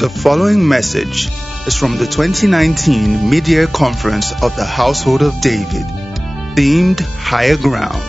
The following message is from the 2019 Mid-Year Conference of the Household of David, themed Higher Ground.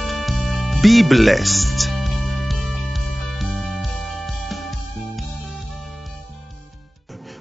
Be blessed.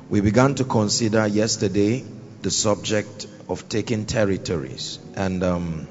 We began to consider yesterday the subject of taking territories. And um,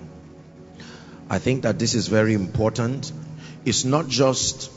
I think that this is very important. It's not just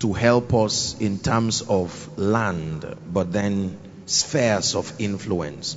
to help us in terms of land, but then spheres of influence.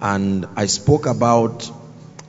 And I spoke about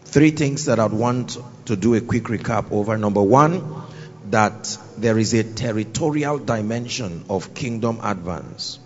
three things that I'd want to do a quick recap over. Number one, that there is a territorial dimension of kingdom advance.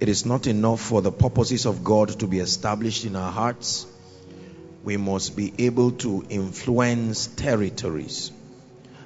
It is not enough for the purposes of God to be established in our hearts. We must be able to influence territories.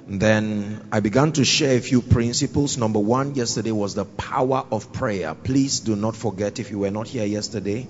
Then I began to share a few principles. Number one, yesterday was the power of prayer. Please do not forget, if you were not here yesterday,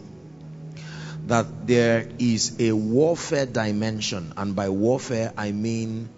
that there is a warfare dimension. And by warfare, I mean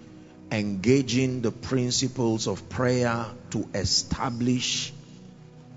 engaging the principles of prayer to establish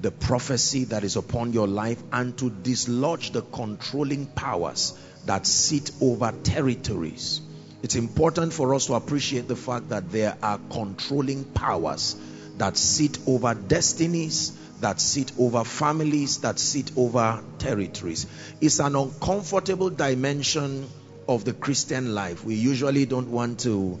the prophecy that is upon your life and to dislodge the controlling powers that sit over territories. It's important for us to appreciate the fact that there are controlling powers that sit over destinies, that sit over families, that sit over territories. It's an uncomfortable dimension of the Christian life. We usually don't want to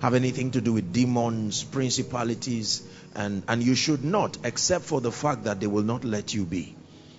have anything to do with demons, principalities, and, and you should not, except for the fact that they will not let you be.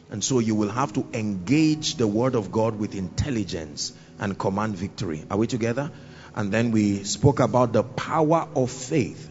And so you will have to engage the word of God with intelligence and command victory. Are we together? And then we spoke about the power of faith.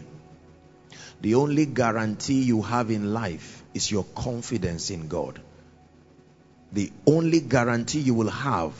The only guarantee you have in life is your confidence in God. The only guarantee you will have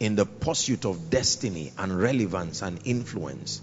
in the pursuit of destiny and relevance and influence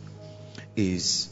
is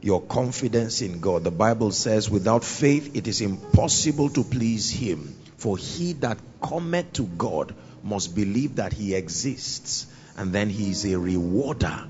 your confidence in God. The Bible says, without faith, it is impossible to please Him. For he that cometh to God must believe that He exists, and then He is a rewarder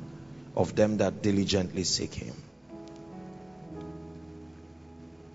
of them that diligently seek Him.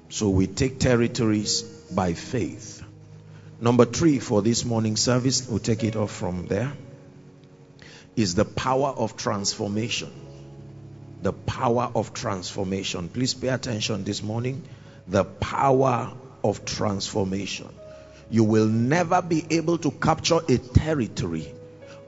So we take territories by faith. Number three for this morning service, we'll take it off from there, is the power of transformation the power of transformation. Please pay attention this morning. The power of transformation. You will never be able to capture a territory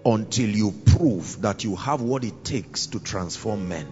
until you prove that you have what it takes to transform men.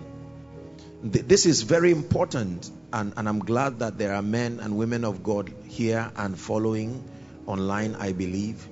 This is very important, and, and I'm glad that there are men and women of God here and following online, I believe.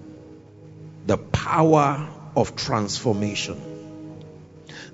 The power of transformation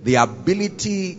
the ability,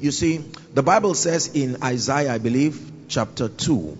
you see, the Bible says in Isaiah, I believe, chapter 2,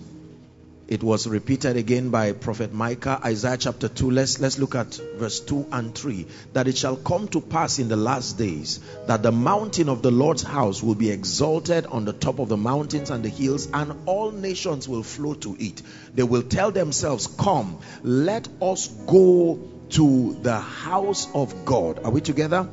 it was repeated again by prophet micah isaiah chapter 2 let's let's look at verse 2 and 3 that it shall come to pass in the last days that the mountain of the lord's house will be exalted on the top of the mountains and the hills and all nations will flow to it. They will tell themselves come let us go to the house of god. Are we together?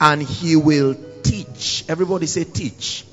And he will teach. Everybody say, teach.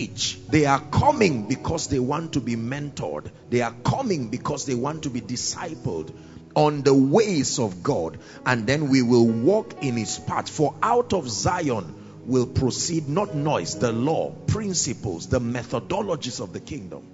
Teach. They are coming because they want to be mentored, they are coming because they want to be discipled on the ways of God, and then we will walk in his path. For out of Zion will proceed not noise, the law, principles, the methodologies of the kingdom.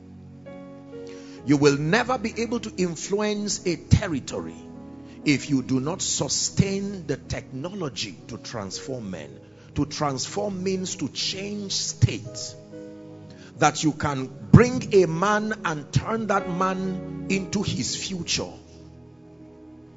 You will never be able to influence a territory if you do not sustain the technology to transform men. To transform means to change states. That you can bring a man and turn that man into his future.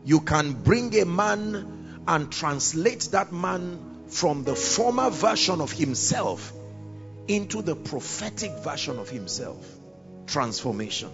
You can bring a man and translate that man from the former version of himself into the prophetic version of himself. Transformation.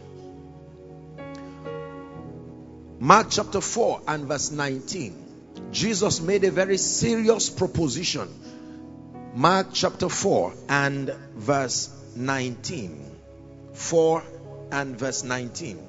Mark chapter 4 and verse 19. Jesus made a very serious proposition. Mark chapter 4 and verse 19. 4 and verse 19.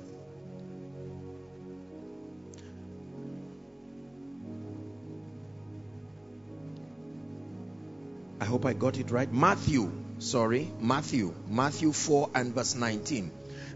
I hope I got it right. Matthew sorry, Matthew, Matthew 4 and verse 19.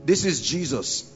This is Jesus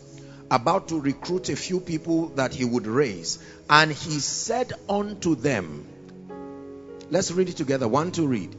about to recruit a few people that he would raise. And he said unto them, let's read it together. One to read.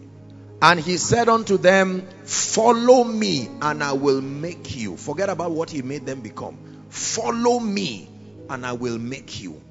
And he said unto them, Follow me, and I will make you. Forget about what he made them become. Follow me, and I will make you.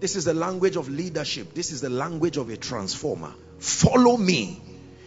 This is the language of leadership. This is the language of a transformer. Follow me.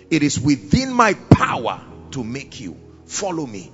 It is within my power to make you. Follow me.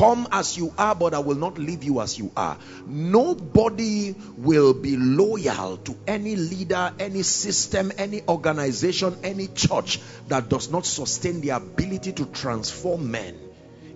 Come as you are, but I will not leave you as you are. Nobody will be loyal to any leader, any system, any organization, any church that does not sustain the ability to transform men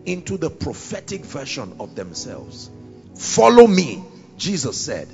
into the prophetic version of themselves. Follow me, Jesus said.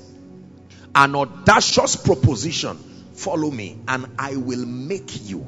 An audacious proposition. Follow me, and I will make you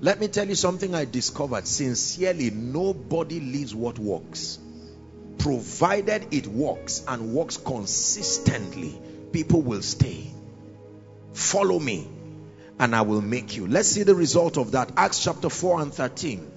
let me tell you something I discovered. Sincerely, nobody leaves what works. Provided it works and works consistently, people will stay. Follow me and I will make you. Let's see the result of that. Acts chapter 4 and 13.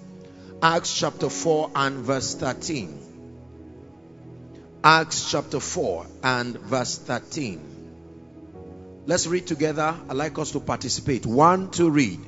Acts chapter 4 and verse 13. Acts chapter 4 and verse 13. Let's read together. I'd like us to participate. One to read.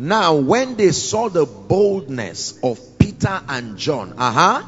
Now, when they saw the boldness of Peter and John, uh-huh,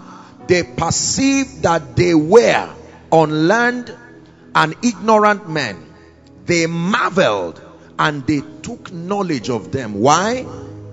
they perceived that they were unlearned and ignorant men. They marveled and they took knowledge of them. Why?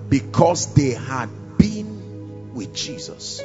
Because they had been with Jesus.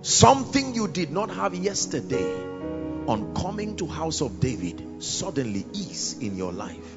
Something you did not have yesterday on coming to house of David suddenly is in your life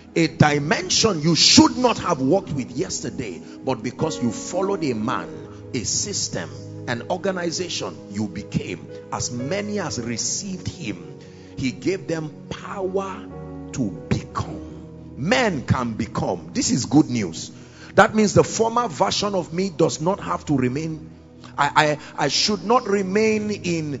a dimension you should not have worked with yesterday, but because you followed a man, a system, an organization, you became. As many as received him, he gave them power to become. Men can become. This is good news. That means the former version of me does not have to remain. I, I, I should not remain in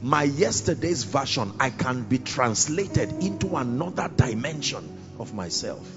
my yesterday's version. I can be translated into another dimension of myself.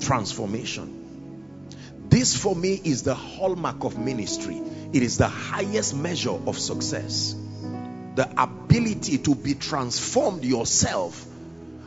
Transformation. This for me is the hallmark of ministry. It is the highest measure of success. The ability to be transformed yourself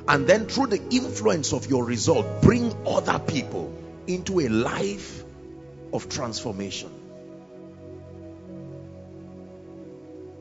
and then through the influence of your result, bring other people into a life of transformation.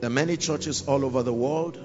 There are many churches all over the world,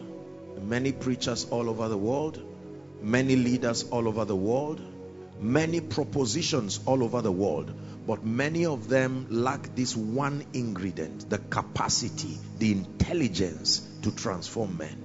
many preachers all over the world many leaders all over the world, many propositions all over the world, but many of them lack this one ingredient the capacity, the intelligence to transform men.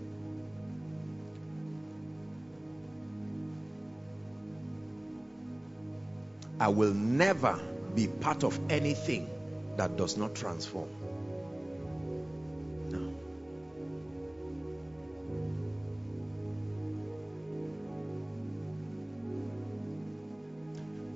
I will never be part of anything that does not transform.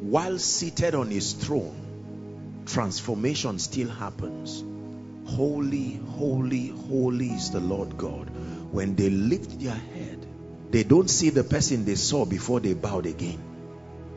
While seated on his throne, transformation still happens. Holy, holy, holy is the Lord God. When they lift their head, they don't see the person they saw before they bowed again.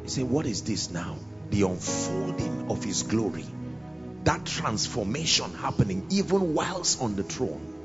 They say, What is this now? The unfolding of his glory. That transformation happening even whilst on the throne.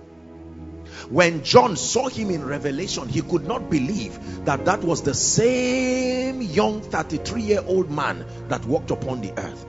When John saw him in Revelation, he could not believe that that was the same young 33 year old man that walked upon the earth.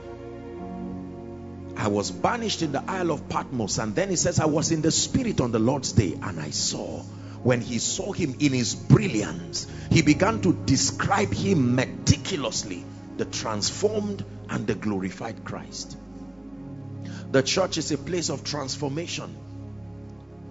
I was banished in the Isle of Patmos, and then he says, I was in the Spirit on the Lord's day, and I saw. When he saw him in his brilliance, he began to describe him meticulously the transformed and the glorified Christ. The church is a place of transformation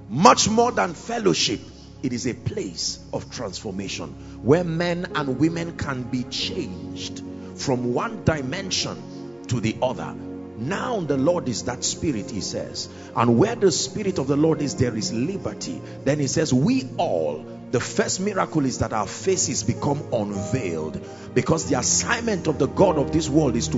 much more than fellowship it is a place of transformation where men and women can be changed from one dimension to the other. Now the Lord is that spirit he says. And where the spirit of the Lord is there is liberty. Then he says we all the first miracle is that our faces become unveiled because the assignment of the God of this world is to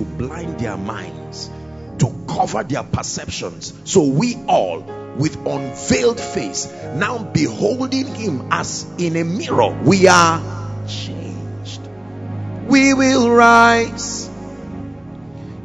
blind their minds to cover their perceptions. So we all with unveiled face, now beholding him as in a mirror, we are changed. We will rise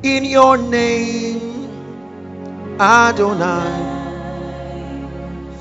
in your name, Adonai.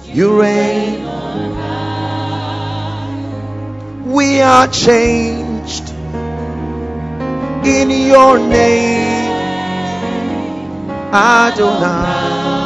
You reign. We are changed in your name, Adonai.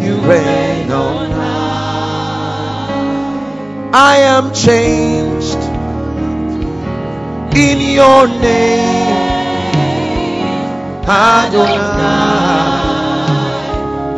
You reign on high. I am changed in your name, Adonai.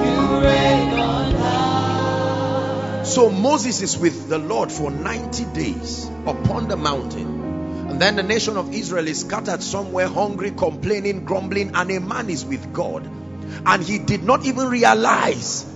You reign on high. So Moses is with the Lord for 90 days upon the mountain. And then the nation of Israel is scattered somewhere, hungry, complaining, grumbling, and a man is with God. And he did not even realize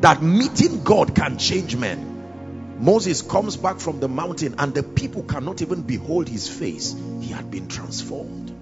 that meeting God can change men. Moses comes back from the mountain, and the people cannot even behold his face. He had been transformed.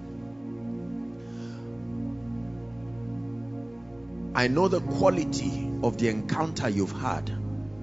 I know the quality of the encounter you've had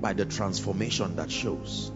by the transformation that shows.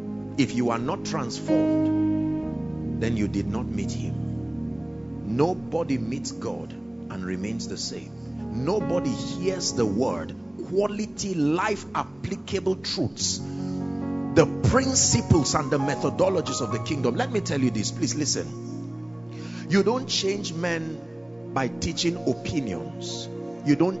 If you are not transformed, then you did not meet him. Nobody meets God and remains the same. Nobody hears the word, quality, life applicable truths, the principles and the methodologies of the kingdom. Let me tell you this, please listen. You don't change men by teaching opinions, you don't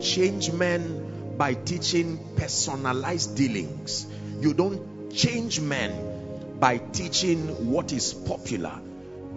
change men by teaching personalized dealings, you don't change men by teaching what is popular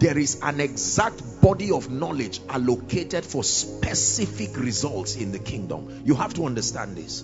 there is an exact body of knowledge allocated for specific results in the kingdom. You have to understand this.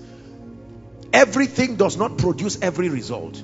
Everything does not produce every result.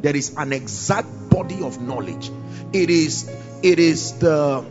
There is an exact body of knowledge. It is it is the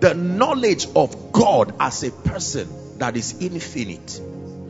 the knowledge of God as a person that is infinite.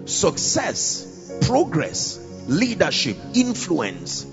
Success, progress, leadership, influence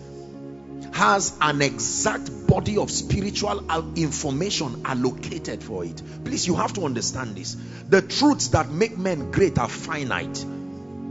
has an exact body of spiritual information allocated for it. Please, you have to understand this. The truths that make men great are finite,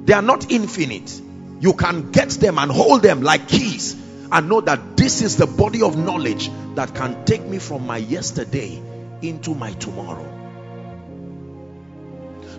they are not infinite. You can get them and hold them like keys and know that this is the body of knowledge that can take me from my yesterday into my tomorrow.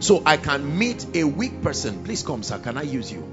So I can meet a weak person. Please come, sir. Can I use you?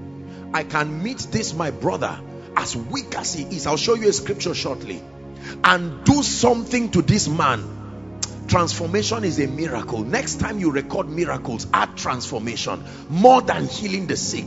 I can meet this, my brother, as weak as he is. I'll show you a scripture shortly. And do something to this man. Transformation is a miracle. Next time you record miracles, add transformation more than healing the sick.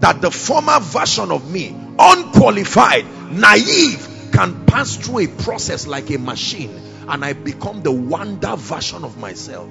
That the former version of me, unqualified, naive, can pass through a process like a machine and I become the wonder version of myself.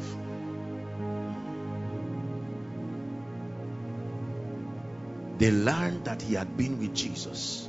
They learned that he had been with Jesus.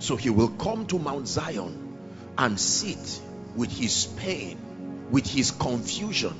So he will come to Mount Zion and sit with his pain, with his confusion,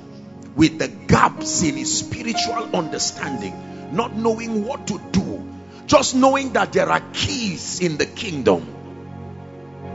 with the gaps in his spiritual understanding, not knowing what to do, just knowing that there are keys in the kingdom,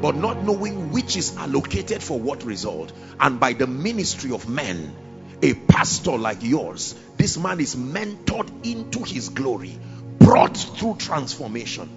but not knowing which is allocated for what result. And by the ministry of men, a pastor like yours, this man is mentored into his glory, brought through transformation.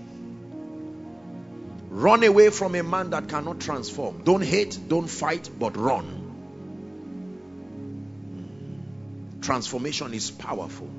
Run away from a man that cannot transform. Don't hate, don't fight, but run. Transformation is powerful.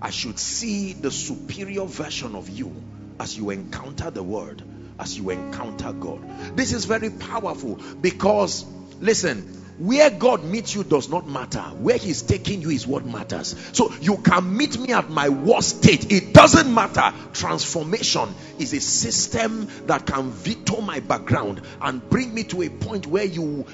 I should see the superior version of you as you encounter the word, as you encounter God. This is very powerful because, listen, where God meets you does not matter. Where He's taking you is what matters. So you can meet me at my worst state. It doesn't matter. Transformation is a system that can veto my background and bring me to a point where you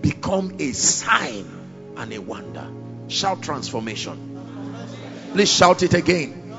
become a sign and a wonder. Shout transformation. Please shout it again.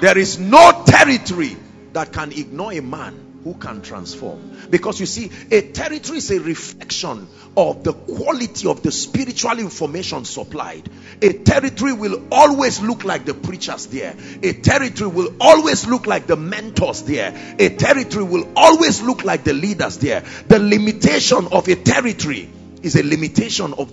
There is no territory that can ignore a man who can transform. Because you see, a territory is a reflection of the quality of the spiritual information supplied. A territory will always look like the preachers there. A territory will always look like the mentors there. A territory will always look like the leaders there. The limitation of a territory is a limitation of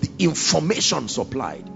the information supplied.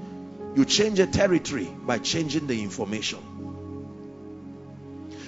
You change a territory by changing the information.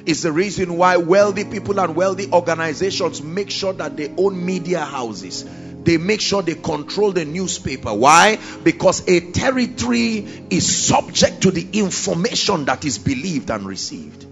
It's the reason why wealthy people and wealthy organizations make sure that they own media houses. They make sure they control the newspaper. Why? Because a territory is subject to the information that is believed and received.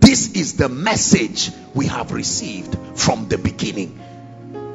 This is the message we have received from the beginning.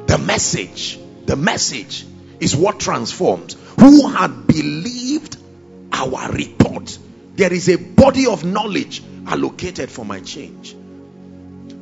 The message, the message is what transforms. Who had believed our report? There is a body of knowledge allocated for my change.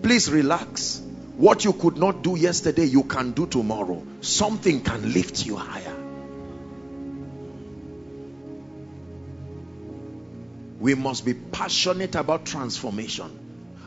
Please relax. What you could not do yesterday, you can do tomorrow. Something can lift you higher. We must be passionate about transformation.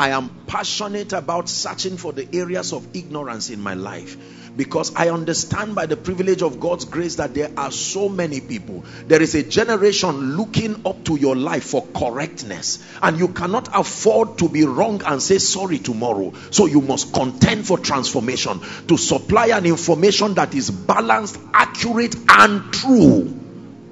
I am passionate about searching for the areas of ignorance in my life because I understand by the privilege of God's grace that there are so many people. There is a generation looking up to your life for correctness, and you cannot afford to be wrong and say sorry tomorrow. So you must contend for transformation to supply an information that is balanced, accurate, and true.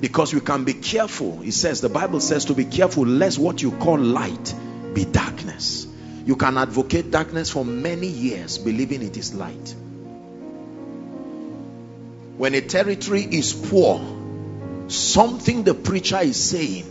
Because we can be careful. It says, the Bible says to be careful lest what you call light be darkness. You can advocate darkness for many years, believing it is light. When a territory is poor, something the preacher is saying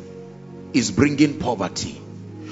is bringing poverty.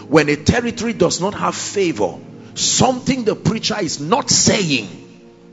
When a territory does not have favor, something the preacher is not saying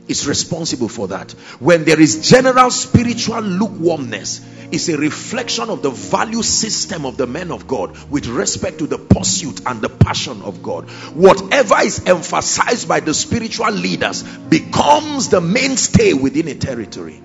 is responsible for that. When there is general spiritual lukewarmness, it's a reflection of the value system of the men of God with respect to the pursuit and the passion of God. Whatever is emphasized by the spiritual leaders becomes the mainstay within a territory.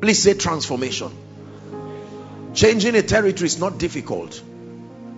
Please say transformation. Changing a territory is not difficult.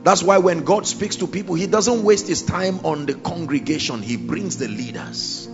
That's why when God speaks to people, He doesn't waste His time on the congregation, He brings the leaders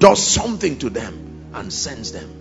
does something to them and sends them.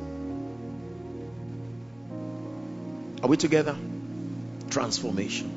Are we together? Transformation.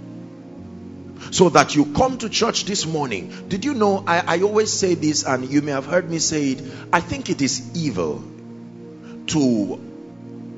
So that you come to church this morning. Did you know? I, I always say this, and you may have heard me say it. I think it is evil to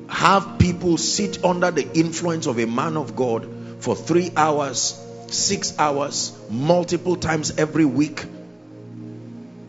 have people sit under the influence of a man of God for three hours, six hours, multiple times every week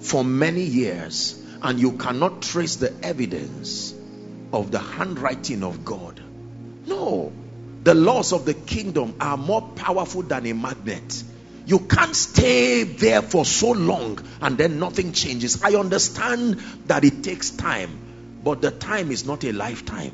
for many years and you cannot trace the evidence of the handwriting of God. No, the laws of the kingdom are more powerful than a magnet. You can't stay there for so long and then nothing changes. I understand that it takes time, but the time is not a lifetime.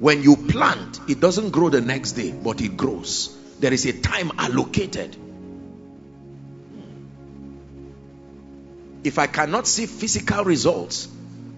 When you plant, it doesn't grow the next day, but it grows. There is a time allocated. If I cannot see physical results,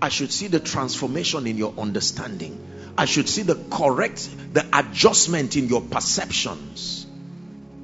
I should see the transformation in your understanding. I should see the correct, the adjustment in your perceptions.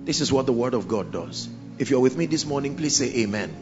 This is what the Word of God does. If you're with me this morning, please say Amen.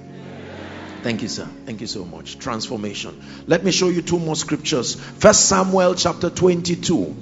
Thank you, sir. Thank you so much. Transformation. Let me show you two more scriptures. First Samuel chapter 22.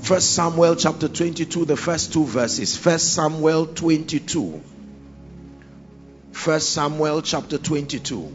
First Samuel chapter 22, the first two verses. First Samuel 22. First Samuel chapter 22.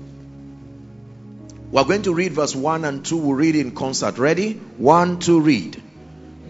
We're going to read verse 1 and 2. We'll read in concert. Ready? 1, 2, read.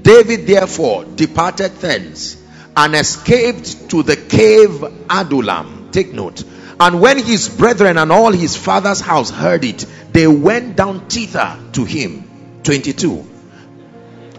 David therefore departed thence and escaped to the cave Adullam. Take note. And when his brethren and all his father's house heard it, they went down thither to him. 22.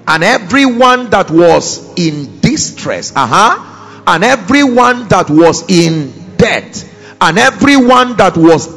And everyone that was in distress, uh huh, and everyone that was in debt, and everyone that was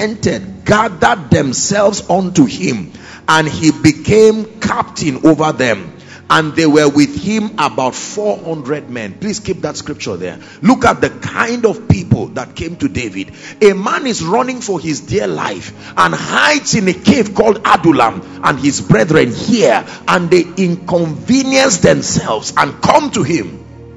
discontented gathered themselves unto him, and he became captain over them. And they were with him about 400 men. Please keep that scripture there. Look at the kind of people that came to David. A man is running for his dear life and hides in a cave called Adullam, and his brethren here, and they inconvenience themselves and come to him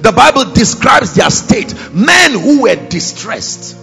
the Bible describes their state men who were distressed,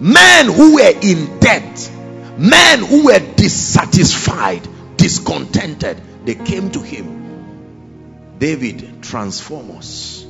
men who were in debt, men who were dissatisfied, discontented. They came to him. David, transform us.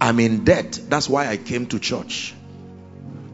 I'm in debt. That's why I came to church.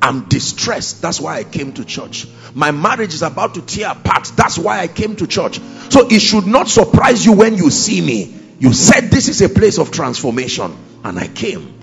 I'm distressed. That's why I came to church. My marriage is about to tear apart. That's why I came to church. So it should not surprise you when you see me You said this is a place of transformation, and I came.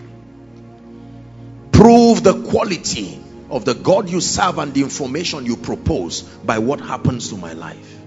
Prove the quality of the God you serve and the information you propose by what happens to my life.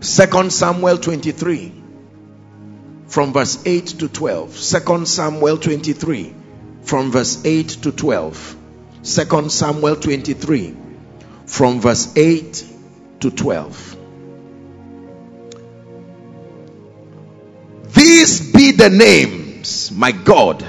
Second Samuel 23 from verse 8 to 12. Second Samuel 23 from verse 8 to 12. Second Samuel 23 from verse 8 to 12. These be the names, my God,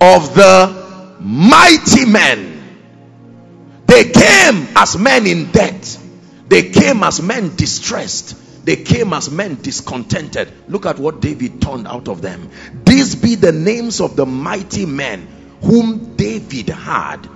of the mighty men. They came as men in debt. They came as men distressed. They came as men discontented. Look at what David turned out of them. These be the names of the mighty men whom David had.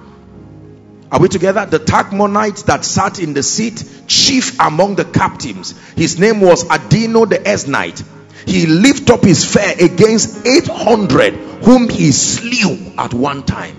Are we together? The Tachmonite that sat in the seat, chief among the captives. His name was Adino the Eznite. He lifted up his fare against 800 whom he slew at one time.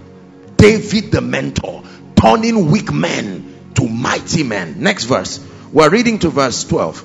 David the mentor, turning weak men to mighty men. Next verse. We're reading to verse 12.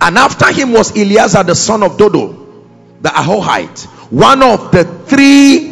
And after him was Eleazar the son of Dodo, the Ahohite, one of the three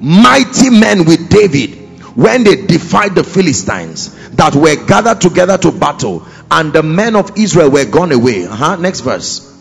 mighty men with David when they defied the Philistines that were gathered together to battle, and the men of Israel were gone away. Uh-huh. Next verse.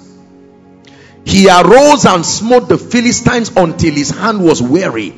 He arose and smote the Philistines until his hand was weary,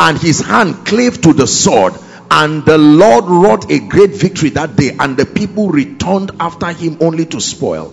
and his hand clave to the sword. And the Lord wrought a great victory that day, and the people returned after him only to spoil.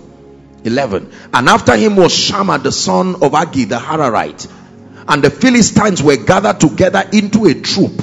11. And after him was Shammah the son of Agee the Hararite. And the Philistines were gathered together into a troop.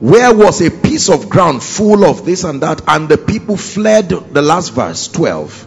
Where was a piece of ground full of this and that, and the people fled. The last verse 12.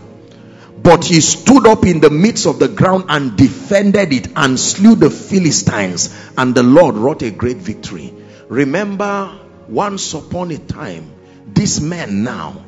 But he stood up in the midst of the ground and defended it and slew the Philistines, and the Lord wrought a great victory. Remember, once upon a time, these men now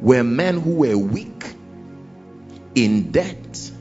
were men who were weak, in debt,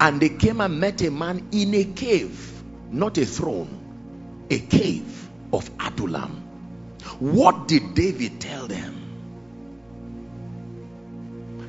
and they came and met a man in a cave, not a throne, a cave of Adullam. What did David tell them?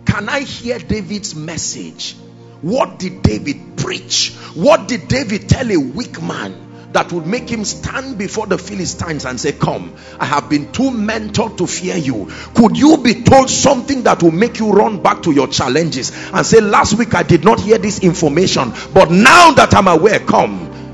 Can I hear David's message? What did David preach? What did David tell a weak man that would make him stand before the Philistines and say, Come, I have been too mentored to fear you. Could you be told something that will make you run back to your challenges and say, Last week I did not hear this information, but now that I'm aware, come.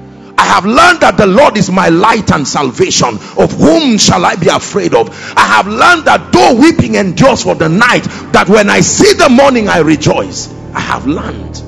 I have learned that the Lord is my light and salvation. Of whom shall I be afraid of? I have learned that though weeping endures for the night, that when I see the morning, I rejoice. I have learned.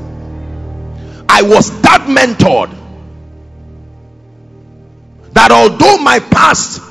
I was that mentored that although my past,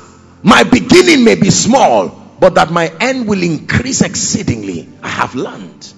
my beginning may be small, but that my end will increase exceedingly. I have learned.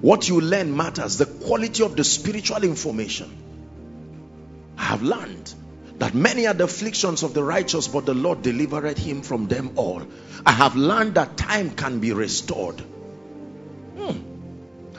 What you learn matters, the quality of the spiritual information. I have learned that many are the afflictions of the righteous, but the Lord delivered him from them all. I have learned that time can be restored. Hmm.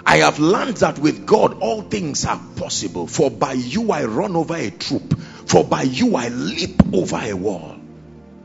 I have learned that with God all things are possible. For by you I run over a troop, for by you I leap over a wall.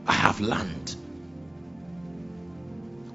I have learned.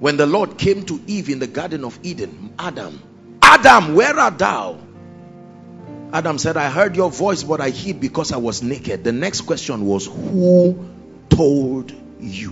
When the Lord came to Eve in the Garden of Eden, Adam, Adam, where art thou? Adam said, I heard your voice, but I hid because I was naked. The next question was, Who told you?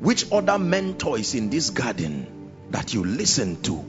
Which other mentor is in this garden that you listen to?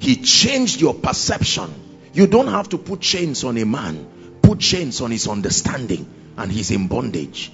He changed your perception. You don't have to put chains on a man, put chains on his understanding, and he's in bondage.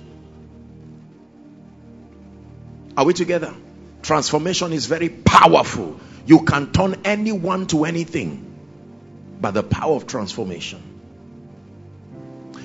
Are we together? Transformation is very powerful. You can turn anyone to anything by the power of transformation.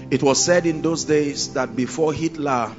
It was said in those days that before Hitler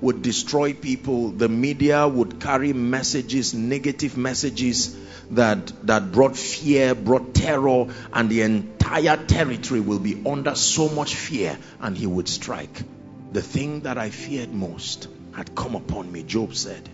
would destroy people, the media would carry messages, negative messages that, that brought fear, brought terror, and the entire territory will be under so much fear, and he would strike. The thing that I feared most had come upon me, Job said.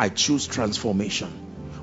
I choose transformation.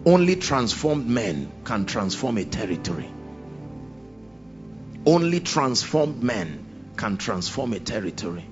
Only transformed men can transform a territory. Only transformed men can transform a territory.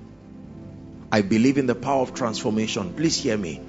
I believe in the power of transformation. Please hear me.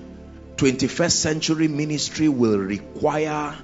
21st century ministry will require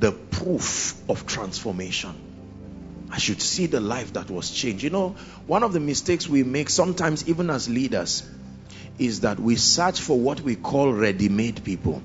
the proof of transformation. I should see the life that was changed. You know, one of the mistakes we make sometimes, even as leaders, is that we search for what we call ready made people.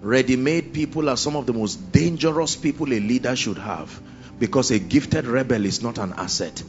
Ready made people are some of the most dangerous people a leader should have because a gifted rebel is not an asset.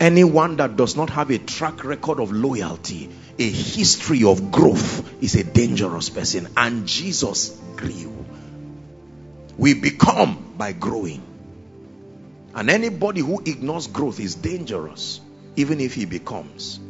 Anyone that does not have a track record of loyalty, a history of growth, is a dangerous person. And Jesus grew. We become by growing. And anybody who ignores growth is dangerous, even if he becomes.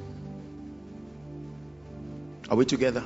Are we together?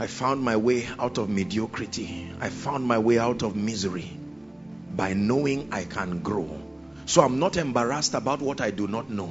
I found my way out of mediocrity. I found my way out of misery by knowing I can grow. So I'm not embarrassed about what I do not know.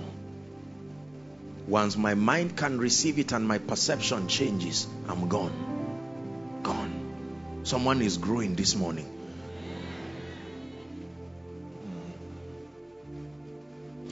Once my mind can receive it and my perception changes, I'm gone. Gone. Someone is growing this morning.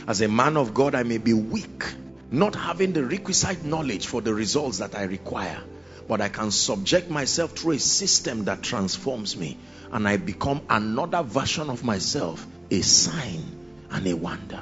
As a man of God, I may be weak, not having the requisite knowledge for the results that I require but I can subject myself through a system that transforms me and I become another version of myself, a sign and a wonder.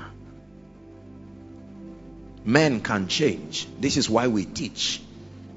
Men can change. This is why we teach.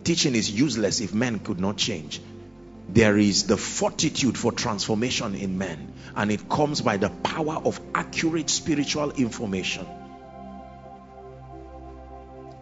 Teaching is useless if men could not change. There is the fortitude for transformation in men, and it comes by the power of accurate spiritual information.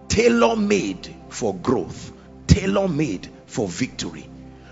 Tailor made for growth tailor made for victory.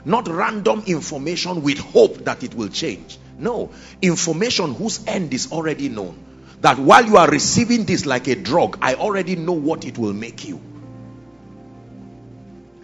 Not random information with hope that it will change. No, information whose end is already known. That while you are receiving this like a drug, I already know what it will make you.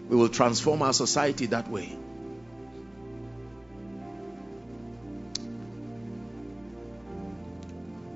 We will transform our society that way.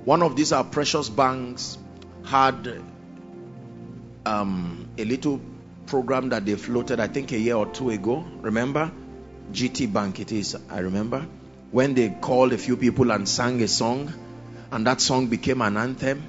One of these our precious banks had um, a little program that they floated, I think a year or two ago. Remember? GT Bank, it is, I remember. When they called a few people and sang a song, and that song became an anthem.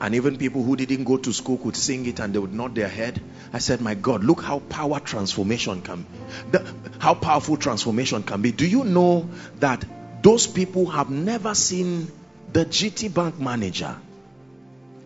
And even people who didn't go to school could sing it and they would nod their head. I said, My God, look how power transformation can the, how powerful transformation can be. Do you know that those people have never seen the GT Bank manager?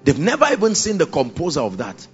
They've never even seen the composer of that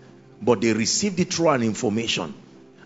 but they received it through an information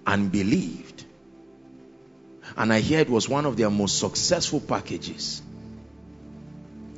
and believed. And I hear it was one of their most successful packages.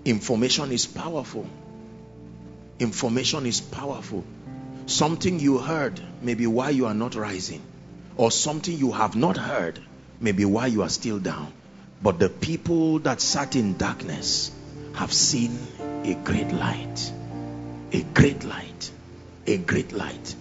Information is powerful. Information is powerful. Something you heard may be why you are not rising, or something you have not heard may be why you are still down. But the people that sat in darkness have seen a great light. A great light. A great light.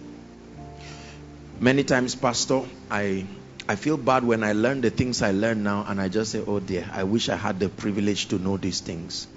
Many times, Pastor, I I feel bad when I learn the things I learn now and I just say, oh dear, I wish I had the privilege to know these things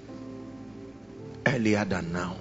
earlier than now.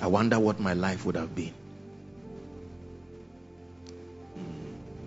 I wonder what my life would have been.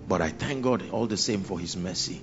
But I thank God all the same for His mercy.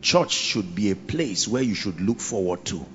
Church should be a place where you should look forward to.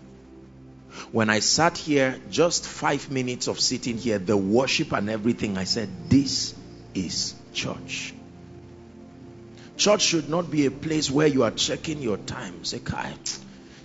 When I sat here, just five minutes of sitting here, the worship and everything, I said, This is church. Church should not be a place where you are checking your time. Say, Kai,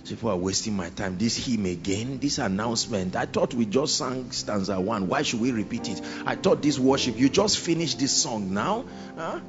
people are wasting my time. This hymn again, this announcement. I thought we just sang stanza one. Why should we repeat it? I thought this worship, you just finished this song now. Huh?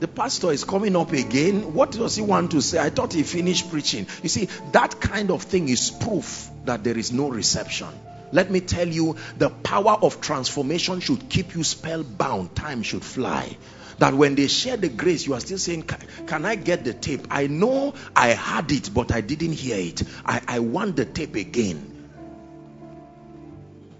The pastor is coming up again. What does he want to say? I thought he finished preaching. You see, that kind of thing is proof that there is no reception. Let me tell you, the power of transformation should keep you spellbound. Time should fly. That when they share the grace, you are still saying, Can I get the tape? I know I had it, but I didn't hear it. I, I want the tape again.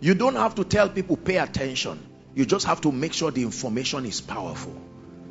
You don't have to tell people, pay attention. You just have to make sure the information is powerful.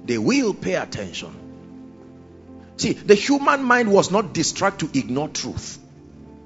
They will pay attention. See, the human mind was not distracted to ignore truth,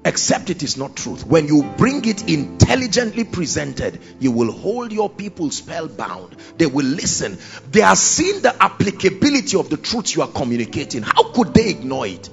except it is not truth. When you bring it intelligently presented, you will hold your people spellbound. They will listen. They are seeing the applicability of the truth you are communicating. How could they ignore it?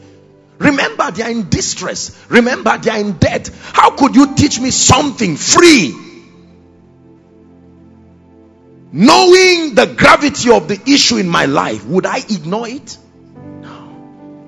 Remember, they are in distress. Remember, they are in debt. How could you teach me something free? Knowing the gravity of the issue in my life, would I ignore it?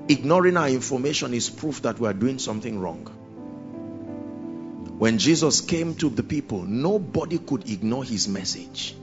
No. Ignoring our information is proof that we are doing something wrong. When Jesus came to the people, nobody could ignore his message.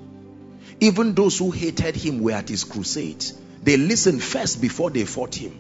Even those who hated him were at his crusades. They listened first before they fought him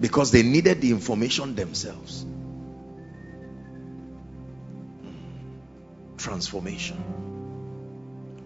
because they needed the information themselves. Transformation.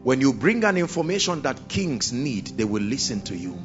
When you bring an information that kings need, they will listen to you.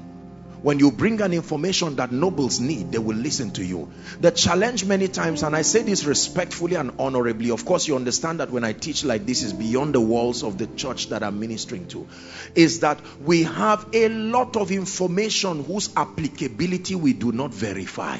When you bring an information that nobles need, they will listen to you. The challenge many times, and I say this respectfully and honorably, of course, you understand that when I teach like this is beyond the walls of the church that I'm ministering to, is that we have a lot of information whose applicability we do not verify.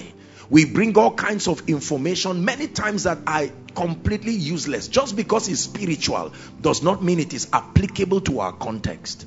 We bring all kinds of information many times that are completely useless. Just because it's spiritual does not mean it is applicable to our context.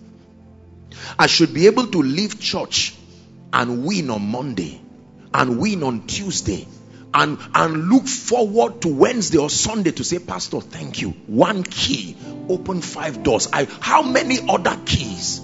I should be able to leave church and win on Monday and win on Tuesday and and look forward to Wednesday or Sunday to say pastor thank you. One key open five doors. I how many other keys?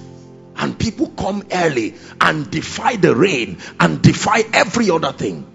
And people come early and defy the rain and defy every other thing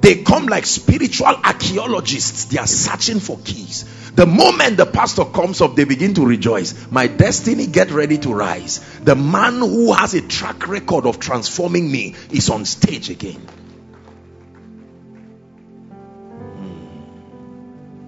they come like spiritual archaeologists. They are searching for keys. The moment the pastor comes up they begin to rejoice. My destiny get ready to rise. The man who has a track record of transforming me is on stage again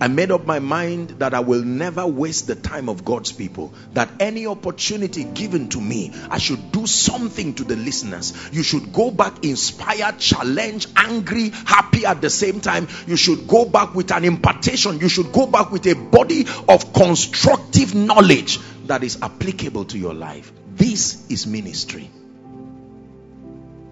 I made up my mind that I will never waste the time of God's people. That any opportunity given to me, I should do something to the listeners. You should go back inspired, challenged, angry, happy at the same time. You should go back with an impartation. You should go back with a body of constructive knowledge that is applicable to your life. This is ministry.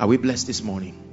Are we blessed this morning?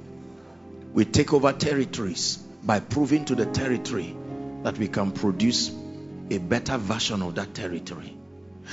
We take over territories by proving to the territory that we can produce a better version of that territory.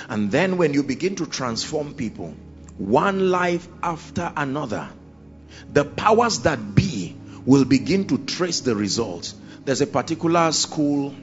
And then when you begin to transform people, one life after another, the powers that be will begin to trace the results. There's a particular school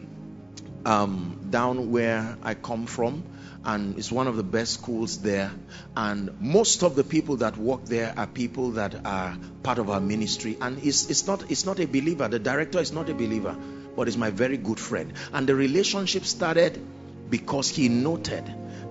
um, down where I come from and it's one of the best schools there. And most of the people that work there are people that are part of our ministry. And it's, it's not it's not a believer. The director is not a believer, but is my very good friend. And the relationship started because he noted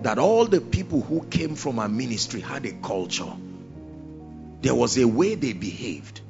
that all the people who came from our ministry had a culture. There was a way they behaved.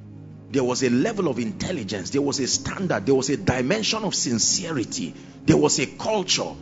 There was a level of intelligence. There was a standard. There was a dimension of sincerity. There was a culture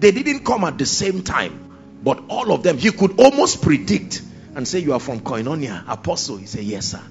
they didn't come at the same time, but all of them, he could almost predict and say, You are from Koinonia, Apostle. He said, Yes, sir.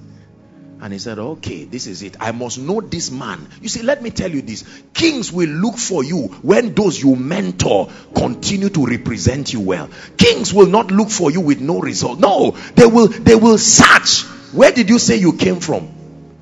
And he said, Okay, this is it. I must know this man. You see, let me tell you this kings will look for you when those you mentor continue to represent you well. Kings will not look for you with no result. No, they will they will search. Where did you say you came from?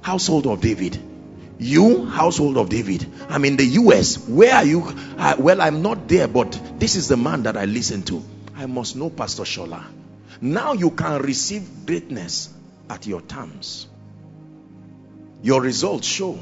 Household of David. You, household of David. I'm in the US. Where are you? Uh, well, I'm not there, but this is the man that I listen to. I must know Pastor Shola. Now you can receive greatness at your terms. Your results show.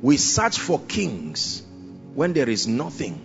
We search for kings when there is nothing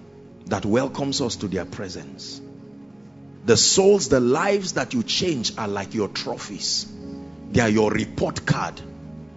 that welcomes us to their presence. The souls, the lives that you change are like your trophies. They are your report card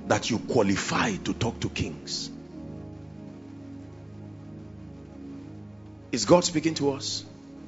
that you qualify to talk to kings. Is God speaking to us?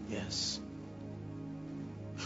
Yes.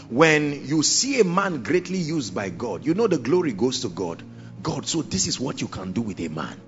When you see a man greatly used by God, you know the glory goes to God. God, so this is what you can do with a man.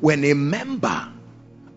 When a member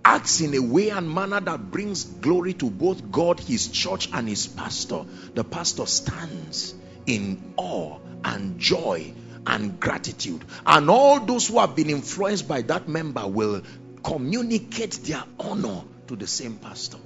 acts in a way and manner that brings glory to both God, his church, and his pastor, the pastor stands in awe and joy and gratitude. And all those who have been influenced by that member will communicate their honor to the same pastor.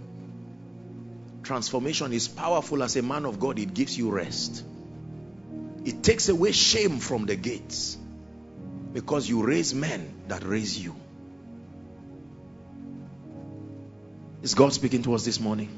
Transformation is powerful as a man of God, it gives you rest. It takes away shame from the gates because you raise men that raise you. Is God speaking to us this morning?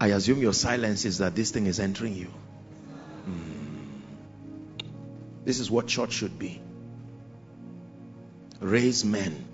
I assume your silence is that this thing is entering you. This is what church should be. Raise men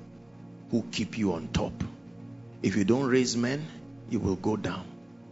who keep you on top. If you don't raise men, you will go down.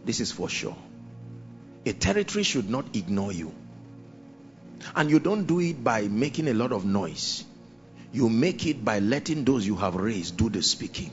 This is for sure. A territory should not ignore you. And you don't do it by making a lot of noise. You make it by letting those you have raised do the speaking.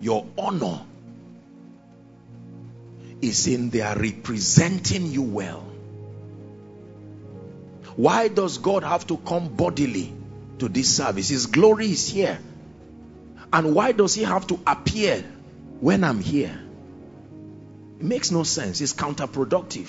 Your honor is in their representing you well. Why does God have to come bodily to this service? His glory is here. And why does he have to appear when I'm here? It makes no sense. It's counterproductive.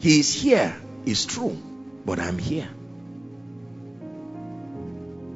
He is here, it's true, but I'm here.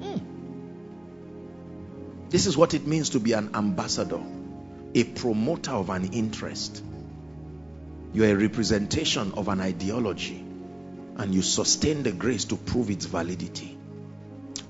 Hmm. This is what it means to be an ambassador, a promoter of an interest. You're a representation of an ideology and you sustain the grace to prove its validity.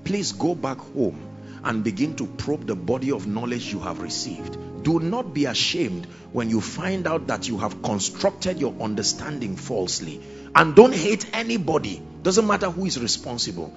Please go back home and begin to probe the body of knowledge you have received. Do not be ashamed when you find out that you have constructed your understanding falsely. And don't hate anybody. Doesn't matter who is responsible.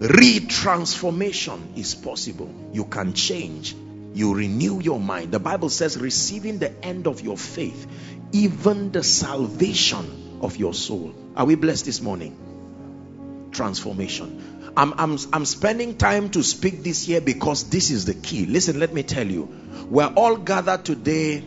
Retransformation is possible. You can change. You renew your mind. The Bible says, receiving the end of your faith, even the salvation of your soul. Are we blessed this morning? Transformation. I'm, I'm, I'm spending time to speak this year because this is the key. Listen, let me tell you. We're all gathered today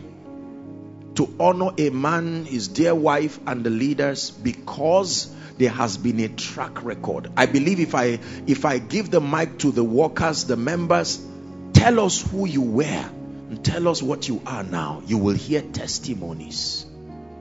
to honor a man, his dear wife, and the leaders because there has been a track record. I believe if I if I give the mic to the workers, the members, tell us who you were and tell us what you are now. You will hear testimonies.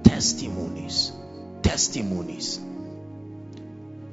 Testimonies. Testimonies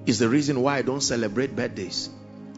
is the reason why I don't celebrate birthdays.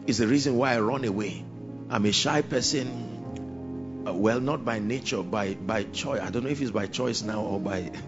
Is the reason why I run away. I'm a shy person. Uh, well, not by nature, by by choice. I don't know if it's by choice now or by.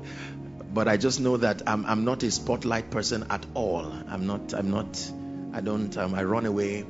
But I just know that I'm I'm not a spotlight person at all. I'm not. I'm not. I don't. Um, I run away.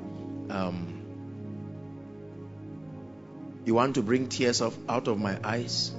Um, you want to bring tears of, out of my eyes?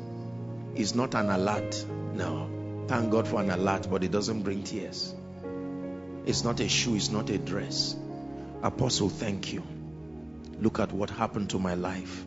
is not an alert. No. Thank God for an alert, but it doesn't bring tears. It's not a shoe, it's not a dress. Apostle, thank you. Look at what happened to my life.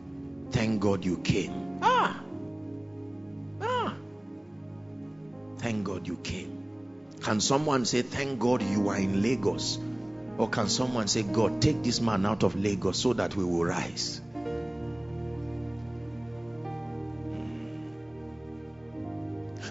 Thank God you came. Ah! Ah! Thank God you came. Can someone say, Thank God you are in Lagos? Or can someone say, God, take this man out of Lagos so that we will rise?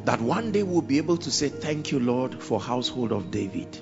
That one day we'll be able to say, Thank you, Lord, for household of David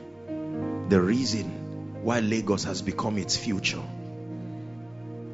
the reason why Lagos has become its future.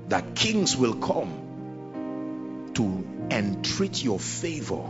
That kings will come to entreat your favor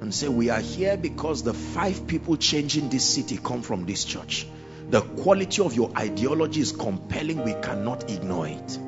and say, We are here because the five people changing this city come from this church. The quality of your ideology is compelling, we cannot ignore it.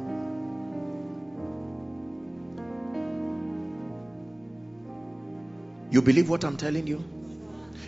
You believe what I'm telling you?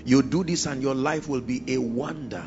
You do this and your life will be a wonder.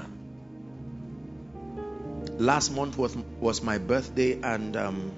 Last month was was my birthday and um,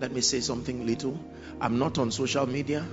let me say something little. I'm not on social media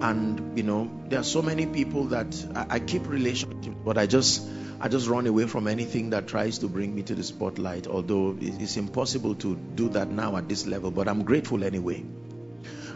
and you know there are so many people that i, I keep relationships but i just i just run away from anything that tries to bring me to the spotlight although it's impossible to do that now at this level but i'm grateful anyway.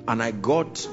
And i got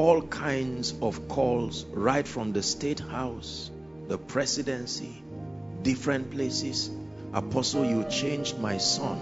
all kinds of calls right from the state house the presidency different places Apostle, you changed my son.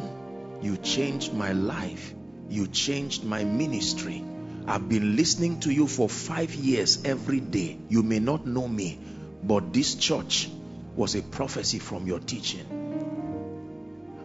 You changed my life. You changed my ministry. I've been listening to you for five years every day. You may not know me, but this church was a prophecy from your teaching.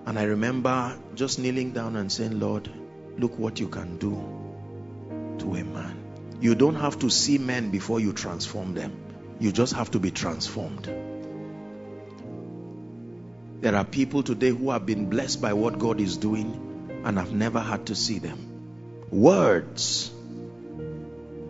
And I remember just kneeling down and saying, Lord, look what you can do to a man. You don't have to see men before you transform them. You just have to be transformed. There are people today who have been blessed by what God is doing and have never had to see them. Words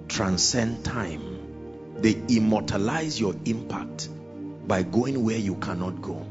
transcend time, they immortalize your impact by going where you cannot go.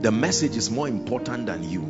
The message is more important than you.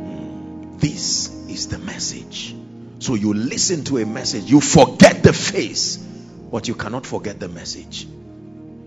Hmm. This is the message. So you listen to a message, you forget the face, but you cannot forget the message.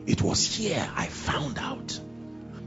It was here I found out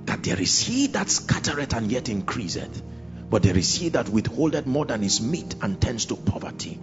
that there is he that scattereth and yet increaseth, but there is he that withholdeth more than is meet and tends to poverty.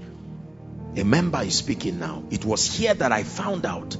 A member is speaking now. It was here that I found out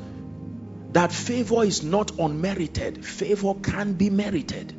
that favor is not unmerited, favor can be merited.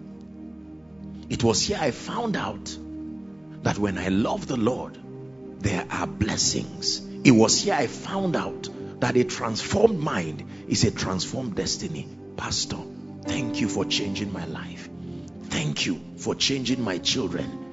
It was here I found out that when I love the Lord, there are blessings. It was here I found out that a transformed mind is a transformed destiny. Pastor, thank you for changing my life. Thank you for changing my children.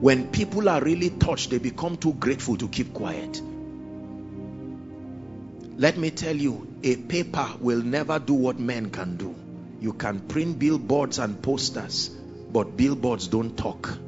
When people are really touched, they become too grateful to keep quiet. Let me tell you, a paper will never do what men can do. You can print billboards and posters, but billboards don't talk.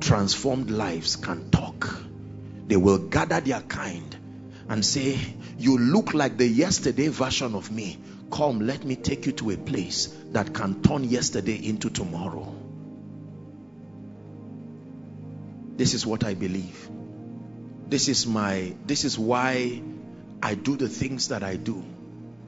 Transformed lives can talk. They will gather their kind and say, You look like the yesterday version of me. Come, let me take you to a place that can turn yesterday into tomorrow. This is what I believe. This is my this is why I do the things that I do.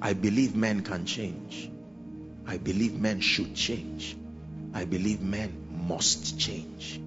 I believe men can change. I believe men should change. I believe men must change.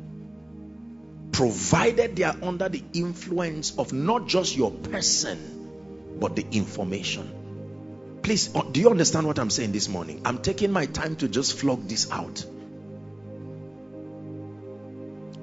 Provided they are under the influence of not just your person, but the information. Please, uh, do you understand what I'm saying this morning? I'm taking my time to just flog this out.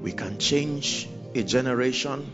We can change a generation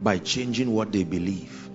by changing what they believe.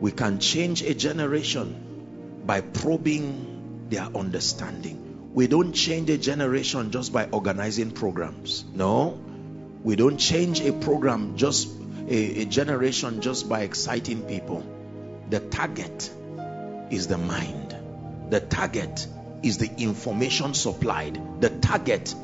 We can change a generation by probing their understanding. We don't change a generation just by organizing programs. No. We don't change a program just a, a generation just by exciting people. The target is the mind. The target is the information supplied. The target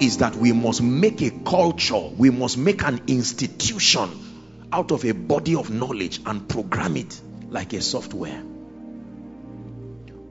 is that we must make a culture, we must make an institution out of a body of knowledge and program it like a software.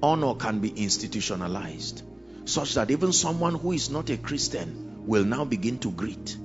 Honor can be institutionalized such that even someone who is not a Christian will now begin to greet.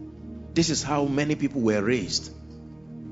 This is how many people were raised.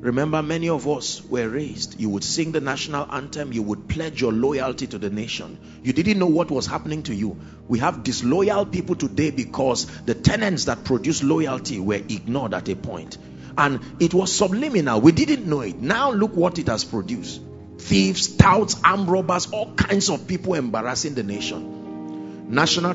Remember, many of us were raised. You would sing the national anthem, you would pledge your loyalty to the nation. You didn't know what was happening to you. We have disloyal people today because the tenets that produce loyalty were ignored at a point. And it was subliminal. We didn't know it. Now, look what it has produced thieves, touts, armed robbers, all kinds of people embarrassing the nation. National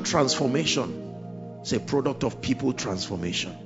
transformation is a product of people transformation.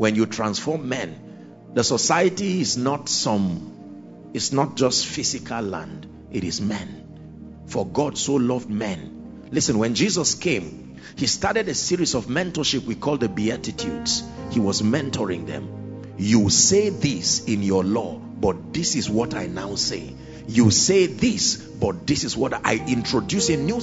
When you transform men, the society is not some, it's not just physical land, it is men. For God so loved men. Listen, when Jesus came, he started a series of mentorship we call the Beatitudes. He was mentoring them. You say this in your law, but this is what I now say. You say this, but this is what I introduce a new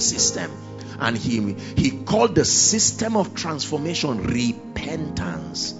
system. And he, he called the system of transformation repentance.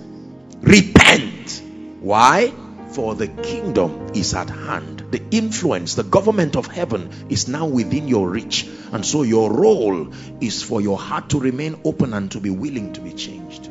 Repent. Why? For the kingdom is at hand. The influence, the government of heaven is now within your reach. And so your role is for your heart to remain open and to be willing to be changed.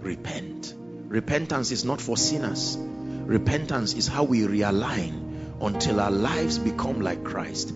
Repent. Repentance is not for sinners. Repentance is how we realign until our lives become like Christ.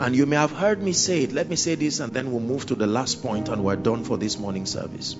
And you may have heard me say it. Let me say this and then we'll move to the last point and we're done for this morning service.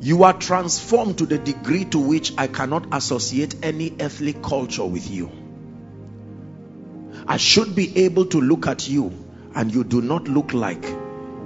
You are transformed to the degree to which I cannot associate any earthly culture with you. I should be able to look at you and you do not look like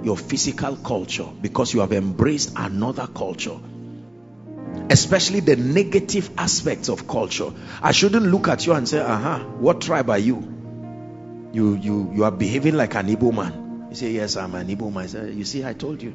your physical culture because you have embraced another culture especially the negative aspects of culture i shouldn't look at you and say uh-huh what tribe are you you you you are behaving like an Igbo man. You say yes i'm an Igbo man. Say, you see i told you.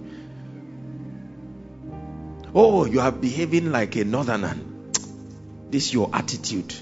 Oh you are behaving like a northerner. This is your attitude.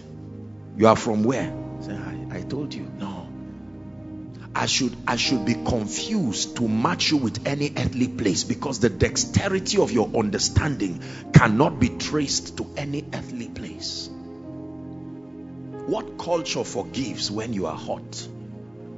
You are from where? Say, I, I told you no. I should I should be confused to match you with any earthly place because the dexterity of your understanding cannot be traced to any earthly place. What culture forgives when you are hot?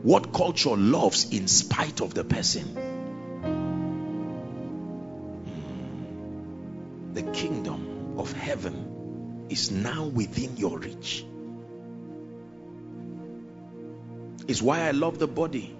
what culture loves in spite of the person. Hmm. The kingdom of heaven is now within your reach. Is why I love the body.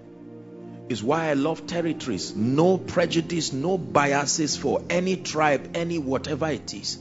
Is why I love territories. No prejudice, no biases for any tribe, any whatever it is.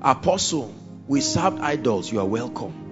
Apostle, we served idols. You are welcome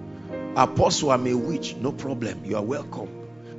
Apostle, I'm a witch. No problem. You are welcome.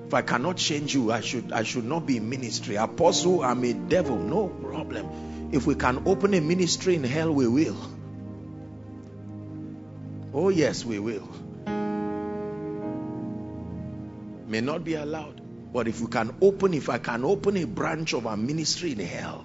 If I cannot change you, I should I should not be in ministry. Apostle, I'm a devil. No problem. If we can open a ministry in hell, we will. Oh, yes, we will. May not be allowed. But if we can open, if I can open a branch of our ministry in hell,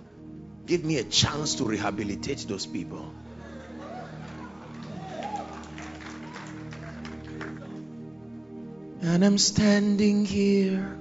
give me a chance to rehabilitate those people. And I'm standing here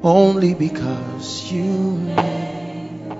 only because you made.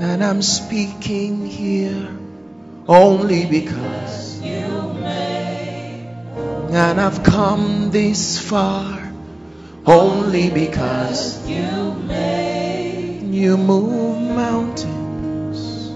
And I'm speaking here only because you made. And I've come this far only because you made. You move mountains.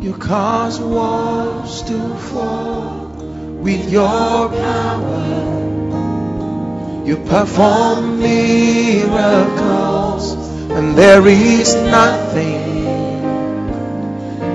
You cause walls to fall with your power. You perform miracles, and there is nothing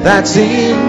that's impossible.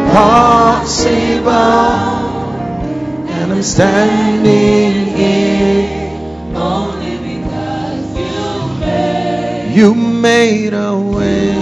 And I'm standing here Only because you made. You made a way,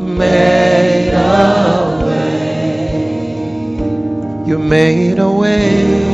made a way. You made a way.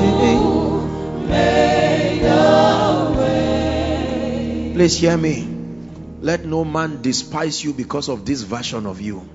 Please hear me. Let no man despise you because of this version of you.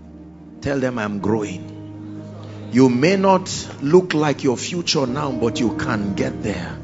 Tell them I'm growing. You may not look like your future now, but you can get there.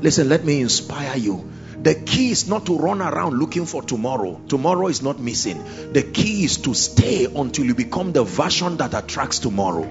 Listen, let me inspire you. The key is not to run around looking for tomorrow. Tomorrow is not missing. The key is to stay until you become the version that attracts tomorrow.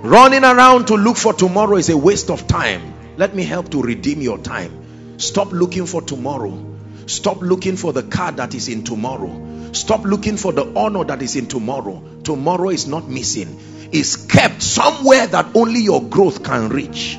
Running around to look for tomorrow is a waste of time. Let me help to redeem your time. Stop looking for tomorrow. Stop looking for the car that is in tomorrow. Stop looking for the honor that is in tomorrow. Tomorrow is not missing. It's kept somewhere that only your growth can reach.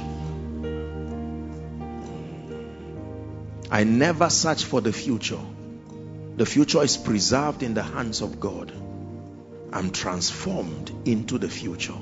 I never search for the future. The future is preserved in the hands of God. I'm transformed into the future.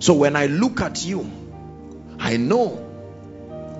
So when I look at you, I know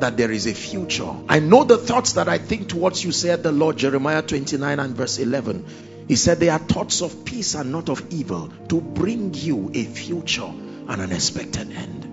that there is a future. I know the thoughts that I think towards you, said the Lord, Jeremiah 29 and verse 11. He said, They are thoughts of peace and not of evil to bring you a future and an expected end.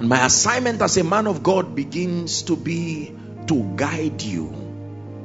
And my assignment as a man of God begins to be to guide you.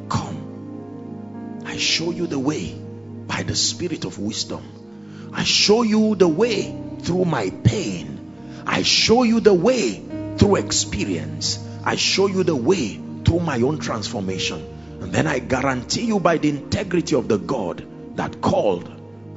Come, I show you the way by the spirit of wisdom. I show you the way through my pain. I show you the way through experience. I show you the way through my own transformation. And then I guarantee you by the integrity of the God that called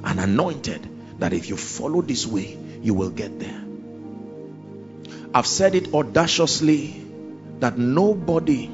and anointed that if you follow this way, you will get there. I've said it audaciously that nobody,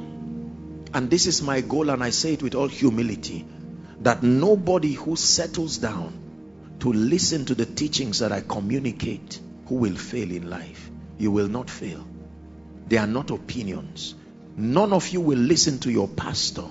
and this is my goal, and I say it with all humility, that nobody who settles down to listen to the teachings that I communicate who will fail in life. You will not fail. They are not opinions. None of you will listen to your pastor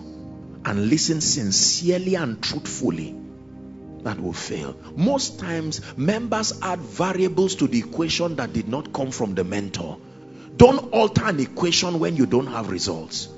and listen sincerely and truthfully. That will fail. Most times, members add variables to the equation that did not come from the mentor. Don't alter an equation when you don't have results.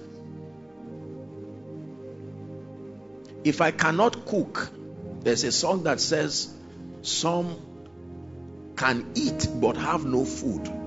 If I cannot cook, there's a song that says, Some can eat but have no food.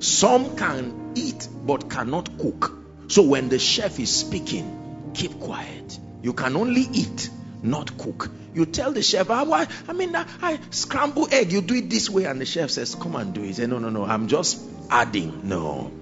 Some can eat but cannot cook. So when the chef is speaking, keep quiet. You can only eat, not cook. You tell the chef, ah, why? I mean, I, I scramble egg. You do it this way, and the chef says, "Come and do it." Say, no, no, no. I'm just adding. No.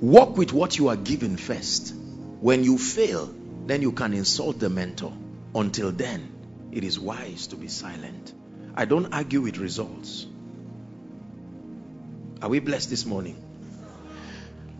Work with what you are given first. When you fail, then you can insult the mentor. Until then, it is wise to be silent. I don't argue with results. Are we blessed this morning?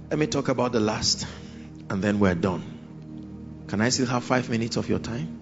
Let me talk about the last, and then we're done. Can I still have five minutes of your time?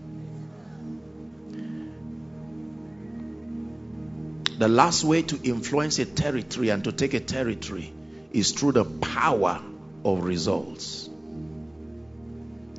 The last way to influence a territory and to take a territory is through the power of results.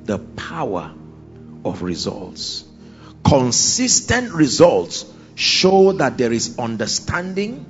The power of results. Consistent results show that there is understanding,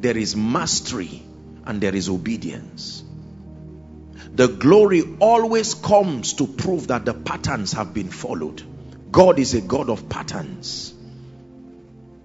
there is mastery, and there is obedience. The glory always comes to prove that the patterns have been followed. God is a God of patterns.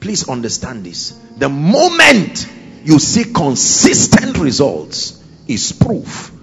Please understand this. The moment you see consistent results is proof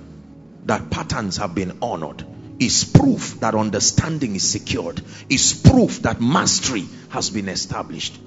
that patterns have been honored is proof that understanding is secured is proof that mastery has been established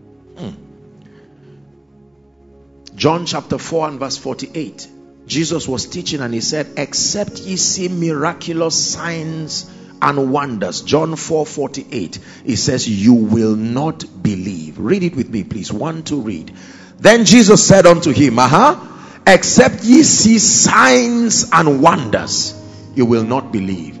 john chapter 4 and verse 48 jesus was teaching and he said except ye see miraculous signs and wonders john 4 48 he says you will not believe. Read it with me please. One to read. Then jesus said unto him uh-huh except ye see signs and wonders you will not believe.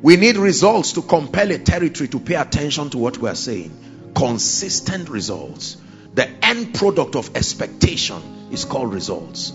We need results to compel a territory to pay attention to what we are saying. Consistent results the end product of expectation is called results.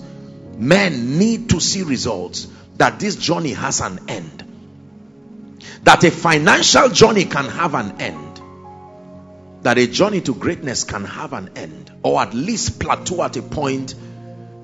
Men need to see results that this journey has an end. That a financial journey can have an end. That a journey to greatness can have an end. Or at least plateau at a point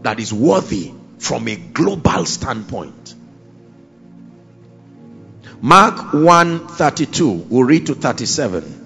that is worthy from a global standpoint. Mark 1 32, we'll read to 37.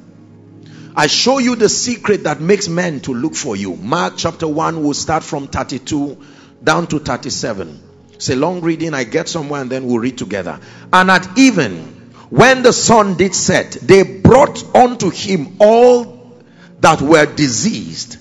I show you the secret that makes men to look for you. Mark chapter 1 will start from 32 down to 37. It's a long reading. I get somewhere and then we'll read together. And at even, when the sun did set, they brought unto him all that were diseased.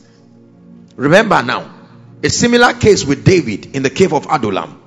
Remember now, a similar case with David in the cave of Adullam.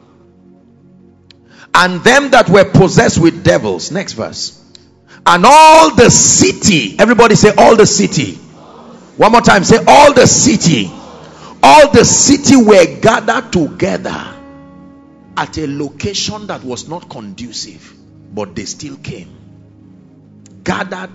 And them that were possessed with devils. Next verse. And all the city. Everybody say all the city. One more time. Say all the city. All the city were gathered together at a location that was not conducive. But they still came. Gathered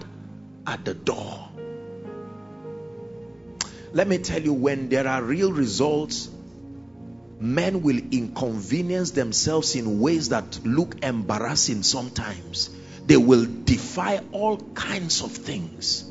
at the door let me tell you, when there are real results, men will inconvenience themselves in ways that look embarrassing sometimes. They will defy all kinds of things.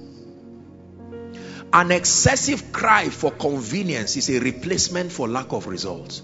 An excessive cry for convenience is a replacement for lack of results.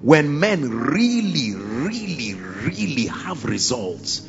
When men really, really, really have results,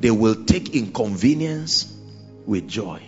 they will take inconvenience with joy.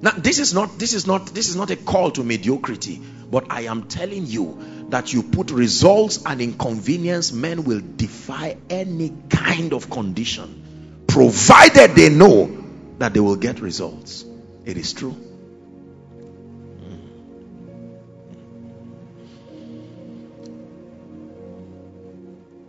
Now, this is not this is not this is not a call to mediocrity, but I am telling you that you put results and inconvenience, men will defy any kind of condition, provided they know that they will get results. It is true.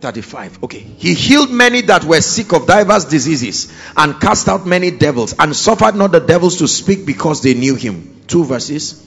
35 okay. He healed many that were sick of diverse diseases and cast out many devils and suffered not the devils to speak because they knew him. Two verses.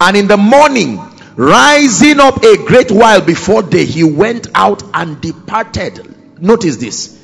And in the morning rising up a great while before day he went out and departed. Notice this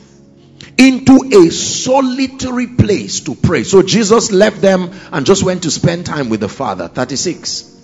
into a solitary place to pray so jesus left them and just went to spend time with the father 36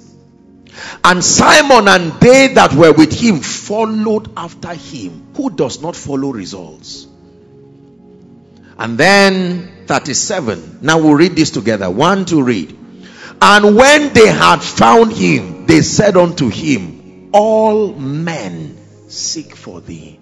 and Simon and they that were with him followed after him. Who does not follow results? And then 37. Now we'll read this together. One to read. And when they had found him, they said unto him, All men seek for thee.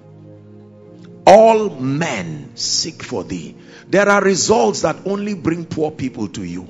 All men seek for thee. There are results that only bring poor people to you.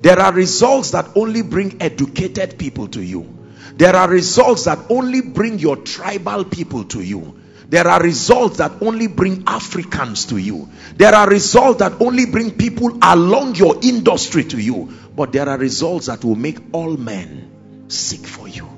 There are results that only bring educated people to you. There are results that only bring your tribal people to you. There are results that only bring Africans to you. There are results that only bring people along your industry to you. But there are results that will make all men seek for you.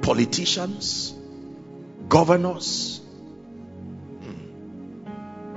Politicians, governors,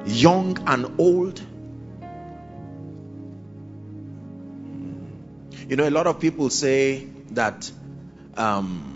young and old, You know, a lot of people say that um,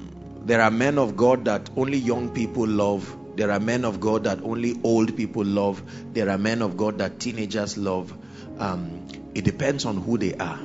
There are men of God that only young people love. There are men of God that only old people love. There are men of God that teenagers love. Um, it depends on who they are.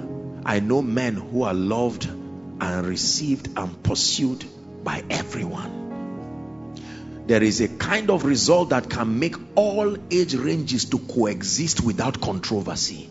I know men who are loved and received and pursued by everyone. There is a kind of result that can make all age ranges to coexist without controversy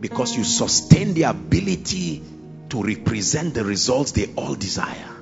because you sustain the ability to represent the results they all desire.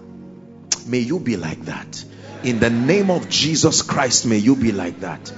May you be like that. In the name of Jesus Christ, may you be like that.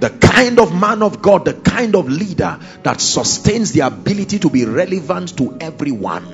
The kind of man of God, the kind of leader that sustains the ability to be relevant to everyone.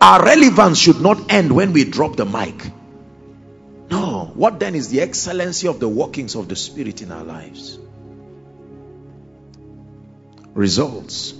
Our relevance should not end when we drop the mic. No. What then is the excellency of the workings of the Spirit in our lives? Results.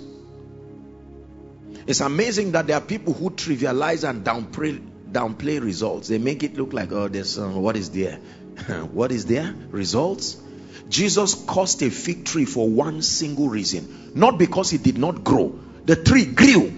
It's amazing that there are people who trivialize and downplay, downplay results. They make it look like, oh, there's um, what is there? what is there? Results. Jesus caused a fig tree for one single reason, not because it did not grow. The tree grew,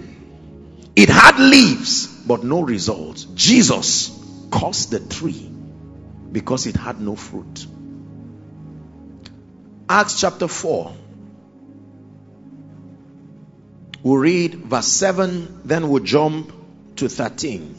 it had leaves, but no results. Jesus caused the tree because it had no fruit. Acts chapter 4. We'll read verse 7, then we'll jump to 13.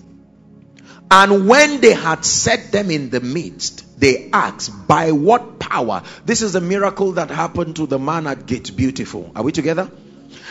And when they had set them in the midst, they asked, By what power? This is the miracle that happened to the man at Gate Beautiful. Are we together?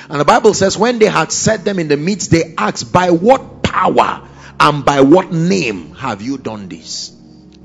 And the Bible says, When they had set them in the midst, they asked, By what power and by what name have you done this?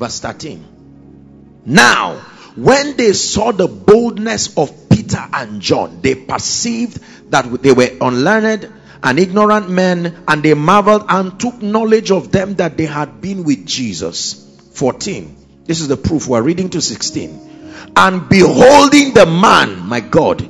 Verse 13. Now, when they saw the boldness of Peter and John, they perceived that they were unlearned and ignorant men, and they marveled and took knowledge of them that they had been with Jesus. 14. This is the proof. We're reading to 16. And beholding the man, my God,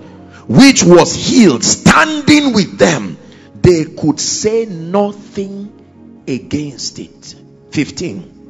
which was healed, standing with them, they could say nothing against it. 15.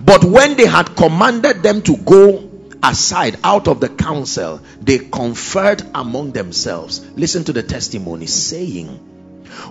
But when they had commanded them to go aside out of the council, they conferred among themselves. Listen to the testimony saying,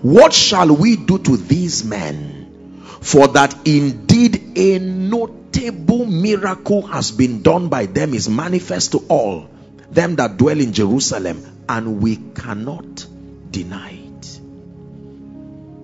What shall we do to these men? For that indeed a notable miracle has been done by them, is manifest to all them that dwell in Jerusalem, and we cannot deny it.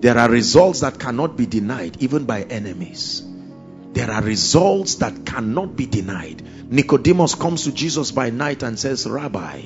There are results that cannot be denied, even by enemies. There are results that cannot be denied. Nicodemus comes to Jesus by night and says, Rabbi,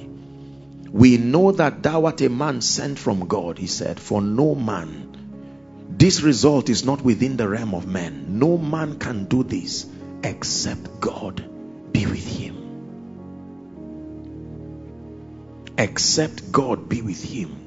we know that thou art a man sent from God. He said, For no man, this result is not within the realm of men. No man can do this except God be with him. Except God be with him.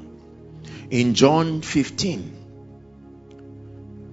In John 15,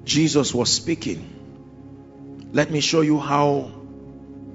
Jesus was speaking. Let me show you how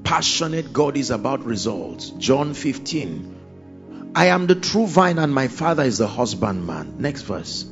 passionate God is about results. John 15. I am the true vine, and my father is the husbandman. Next verse.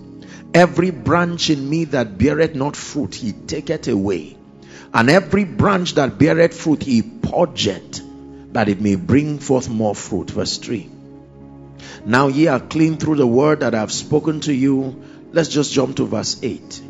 Every branch in me that beareth not fruit, he taketh away. And every branch that beareth fruit, he purgeth, that it may bring forth more fruit. Verse 3. Now ye are clean through the word that I have spoken to you. Let's just jump to verse 8.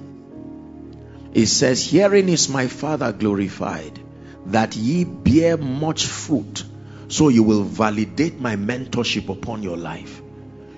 It says, Herein is my Father glorified, that ye bear much fruit, so you will validate my mentorship upon your life.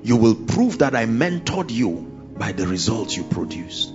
You will prove that I mentored you by the results you produce.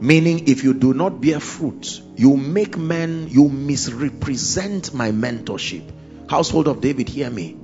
Meaning, if you do not bear fruit, you make men, you misrepresent my mentorship. Household of David, hear me.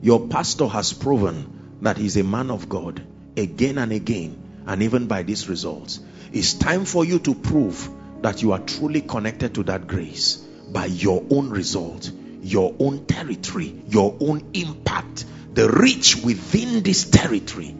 Your pastor has proven that he's a man of God again and again, and even by these results. It's time for you to prove that you are truly connected to that grace by your own result, your own territory, your own impact, the reach within this territory.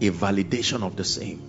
A validation of the same.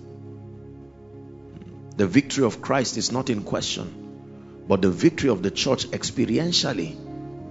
The victory of Christ is not in question, but the victory of the church experientially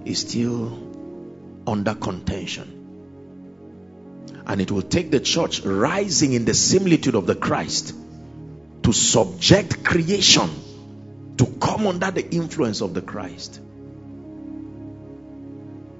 is still under contention. And it will take the church rising in the similitude of the Christ to subject creation to come under the influence of the Christ.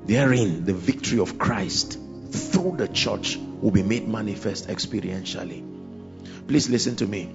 Therein, the victory of Christ through the church will be made manifest experientially. Please listen to me.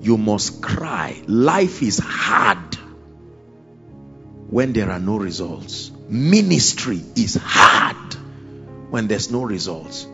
You must cry. Life is hard when there are no results. Ministry is hard when there's no results.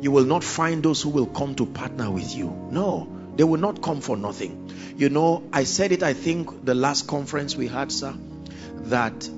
You will not find those who will come to partner with you. No, they will not come for nothing. You know, I said it, I think, the last conference we had, sir, that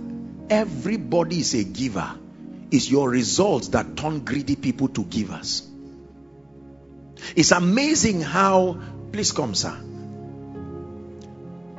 everybody is a giver. It's your results that turn greedy people to givers. It's amazing how, please come, sir.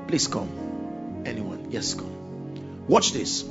Please come. Anyone? Yes, come. Watch this.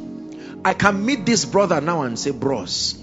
I can meet this brother now and say, Bros,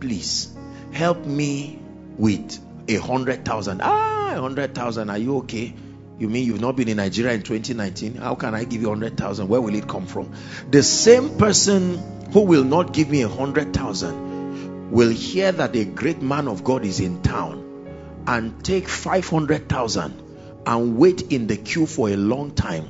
please help me with a hundred thousand. Ah, a hundred thousand. Are you okay? You mean you've not been in Nigeria in 2019? How can I give you a hundred thousand? Where will it come from? The same person who will not give me a hundred thousand will hear that a great man of God is in town and take 500,000 and wait in the queue for a long time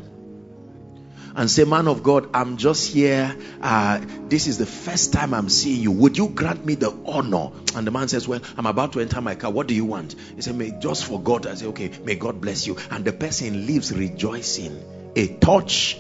and say, Man of God, I'm just here. Uh, this is the first time I'm seeing you. Would you grant me the honor? And the man says, Well, I'm about to enter my car. What do you want? He said, May just for God. I say, Okay, may God bless you. And the person leaves rejoicing. A touch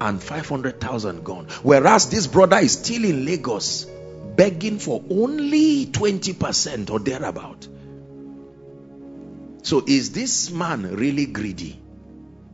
and 500,000 gone. Whereas this brother is still in Lagos begging for only 20% or thereabout. So is this man really greedy?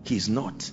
He's not.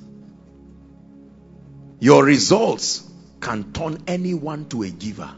Your results can turn anyone to a giver.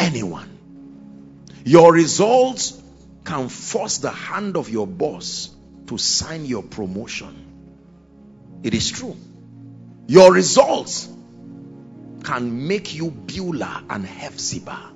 Anyone. Your results can force the hand of your boss to sign your promotion. It is true. Your results can make you Beulah and Hephzibah.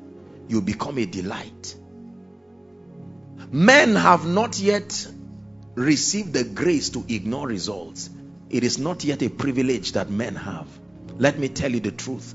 You become a delight. Men have not yet received the grace to ignore results. It is not yet a privilege that men have. Let me tell you the truth.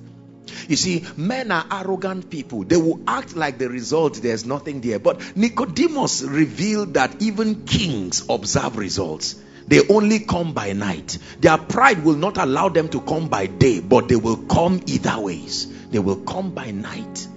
You see, men are arrogant people. They will act like the result, there's nothing there. But Nicodemus revealed that even kings observe results. They only come by night. Their pride will not allow them to come by day, but they will come either ways. They will come by night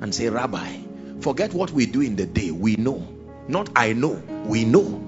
and say, Rabbi, forget what we do in the day. We know. Not I know. We know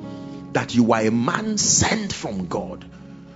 that you are a man sent from God.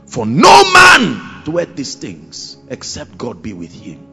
For no man doeth these things except God be with him.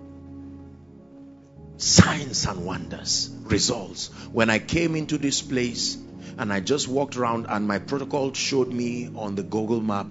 Signs and wonders, results. When I came into this place and I just walked around and my protocol showed me on the Google map,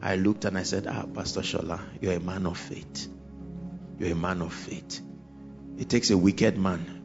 I looked and I said, Ah, Pastor Shola, you're a man of faith. You're a man of faith. It takes a wicked man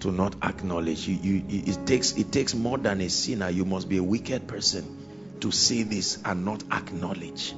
to not acknowledge you, you it takes it takes more than a sinner you must be a wicked person to say this and not acknowledge.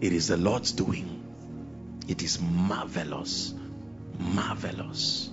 It is the lord's doing. It is marvelous. Marvelous.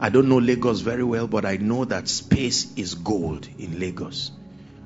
I don't know lagos very well but i know that space is gold in lagos.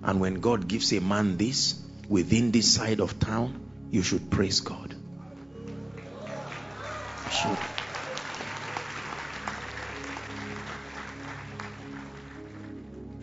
And when god gives a man this within this side of town you should praise god. Should.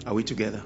Are we together?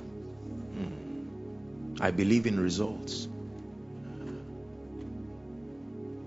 I believe in results.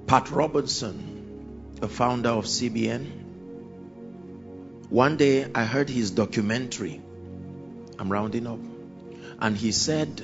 Pat Robertson, a founder of CBN, one day I heard his documentary. I'm rounding up. And he said,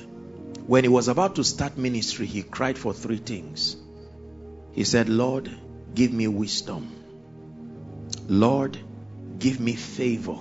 when he was about to start ministry, he cried for three things. He said, Lord, give me wisdom. Lord, give me favor.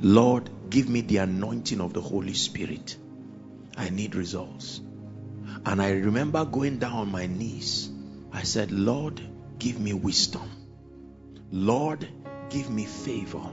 Lord, give me the anointing of the Holy Spirit. I need results. And I remember going down on my knees. I said, Lord, give me wisdom. Lord, give me favor.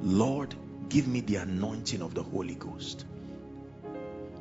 Lord, give me the anointing of the Holy Ghost.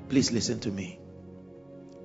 Please listen to me.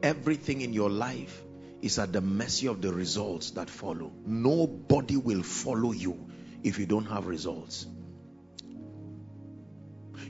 Everything in your life is at the mercy of the results that follow. Nobody will follow you if you don't have results.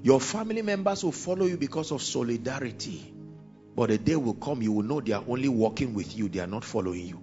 Your family members will follow you because of solidarity. But a day will come, you will know they are only walking with you, they are not following you.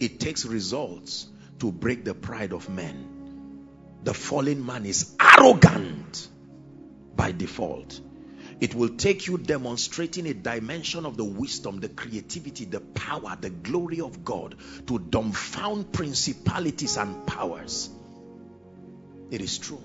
It takes results to break the pride of men. The fallen man is arrogant by default. It will take you demonstrating a dimension of the wisdom, the creativity, the power, the glory of God to dumbfound principalities and powers. It is true.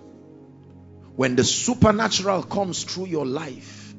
When the supernatural comes through your life,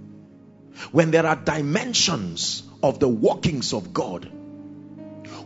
when there are dimensions of the workings of God,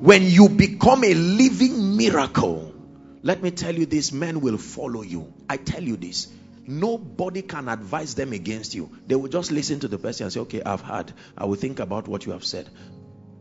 when you become a living miracle, let me tell you this men will follow you. I tell you this. Nobody can advise them against you. They will just listen to the person and say, Okay, I've heard. I will think about what you have said.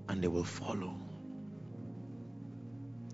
And they will follow.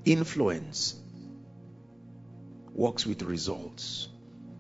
Influence works with results.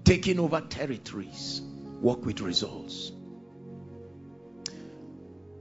Taking over territories work with results.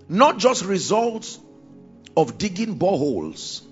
Not just results of digging boreholes,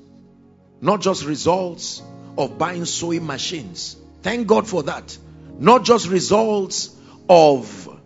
not just results of buying sewing machines. Thank God for that. Not just results of,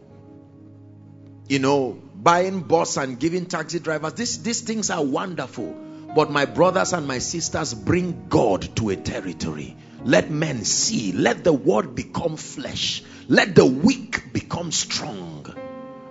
you know, buying bus and giving taxi drivers. This, these things are wonderful. But my brothers and my sisters bring God to a territory. Let men see. Let the word become flesh. Let the weak become strong.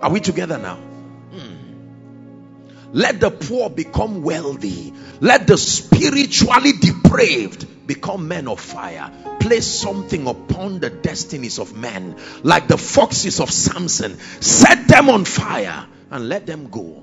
Are we together now? Hmm. Let the poor become wealthy. Let the spiritually depraved become men of fire. Place something upon the destinies of men, like the foxes of Samson. Set them on fire and let them go.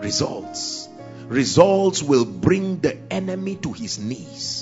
Results. Results will bring the enemy to his knees.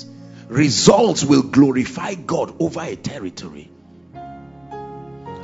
Results will glorify God over a territory.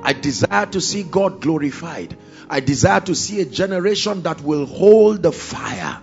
I desire to see God glorified. I desire to see a generation that will hold the fire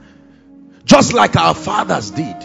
just like our fathers did.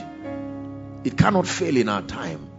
It cannot fail in our time.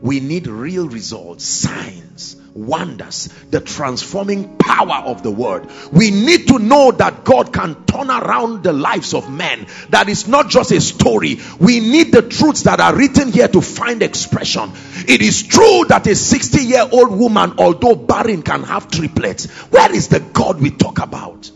We need real results, signs, wonders, the transforming power of the word. We need to know that God can turn around the lives of men. That is not just a story. We need the truths that are written here to find expression. It is true that a 60 year old woman, although barren, can have triplets. Where is the God we talk about?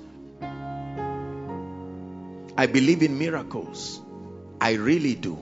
I believe in miracles. I really do.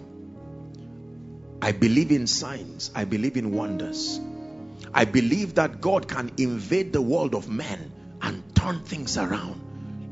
I believe in signs. I believe in wonders. I believe that God can invade the world of men and turn things around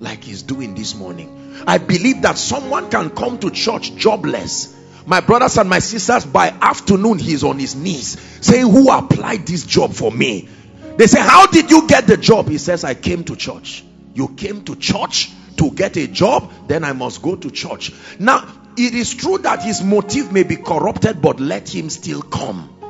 like He's doing this morning. I believe that someone can come to church jobless. My brothers and my sisters, by afternoon, he's on his knees saying, Who applied this job for me? They say, How did you get the job? He says, I came to church. You came to church to get a job, then I must go to church. Now, it is true that his motive may be corrupted, but let him still come.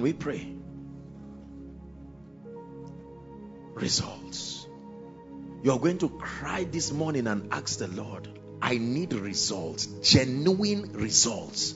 Can we pray? Results. You're going to cry this morning and ask the Lord, I need results, genuine results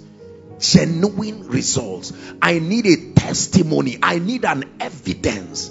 genuine results. I need a testimony. I need an evidence.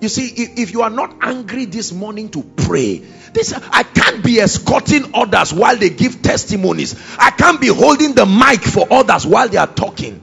You see, if, if, you are not angry this morning to pray, this I can't be escorting others while they give testimonies. I can't be holding the mic for others while they are talking.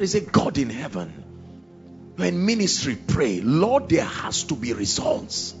There is a God in heaven. When ministry pray, Lord, there has to be results.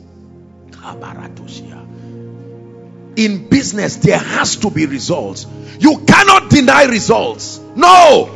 In business there has to be results. You cannot deny results. No.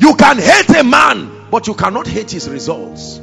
You can hate a man but you cannot hate his results.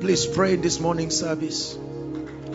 Please pray this morning service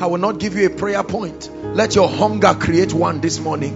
i will not give you a prayer point let your hunger create one this morning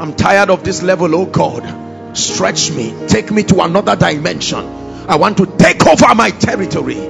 i'm tired of this level oh god stretch me take me to another dimension I want to take over my territory.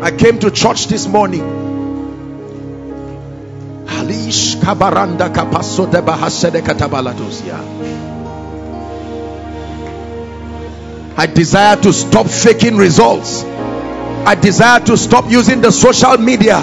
I came to church this morning. I desire to stop faking results. I desire to stop using the social media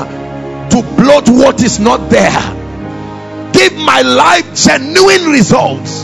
to bloat what is not there. Give my life genuine results.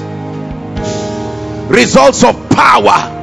Results of power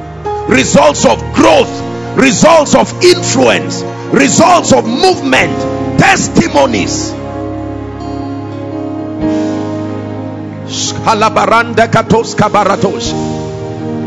results of growth, results of influence, results of movement, testimonies.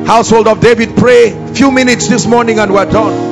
Household of David, pray few minutes this morning and we're done.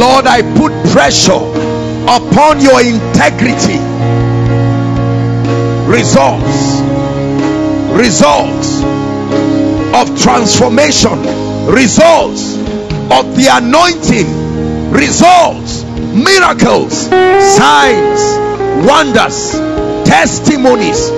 Lord, I put pressure upon your integrity. Results, results of transformation, results of the anointing, results, miracles, signs, wonders, testimonies,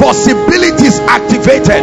possibilities activated,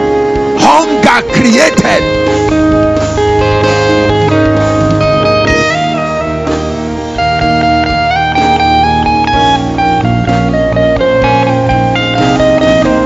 hunger created.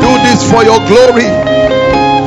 Do this for your glory.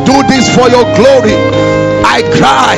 Do this for your glory. I cry.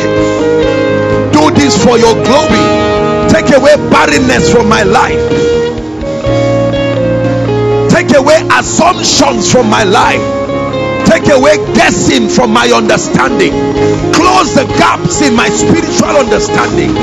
Do this for your glory. Take away barrenness from my life. Take away assumptions from my life. Take away guessing from my understanding. Close the gaps in my spiritual understanding.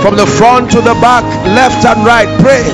From the front to the back, left and right, pray.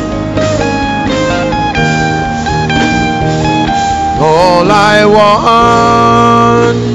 All I want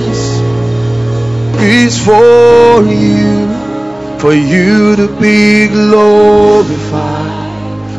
is for you, for you to be glorified,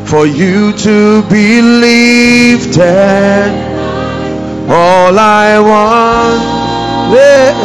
for you to be lifted. All I want is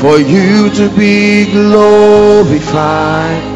for you to be glorified.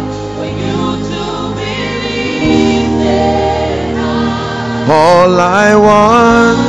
All I want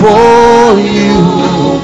is for you.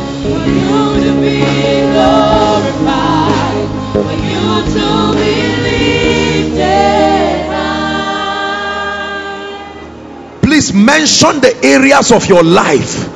Please mention the areas of your life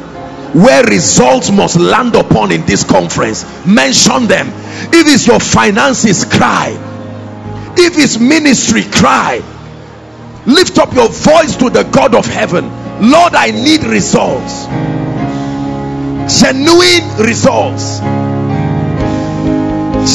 where results must land upon in this conference. Mention them. If it's your finances, cry. If it's ministry, cry. Lift up your voice to the God of heaven. Lord, I need results. Genuine results.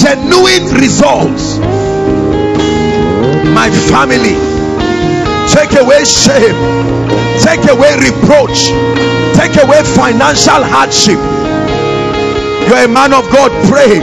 Genuine results. My family, take away shame, take away reproach, take away financial hardship. You're a man of God, pray.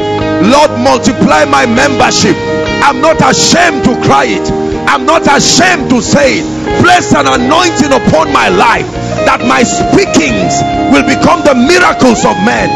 Lord, multiply my membership. I'm not ashamed to cry it. I'm not ashamed to say it. Place an anointing upon my life that my speakings will become the miracles of men.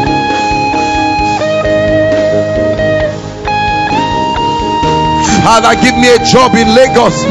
Father, give me a job in Lagos.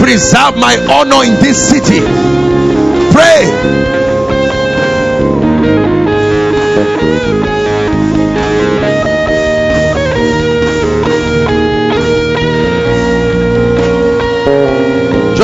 Preserve my honor in this city. Pray.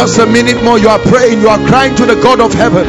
Just a minute more. You are praying. You are crying to the God of heaven.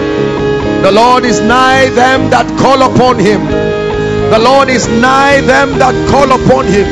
The Lord is nigh them that call upon him. The Lord is nigh them that call upon him.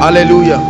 Hallelujah.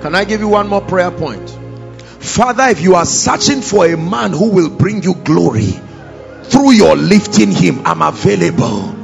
Can I give you one more prayer point? Father, if you are searching for a man who will bring you glory through your lifting him, I'm available.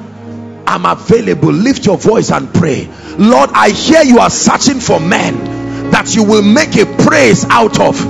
I'm available. Lift your voice and pray. Lord, I hear you are searching for men that you will make a praise out of.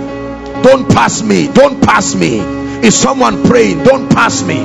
Don't pass me. Don't pass me. Is someone praying? Don't pass me.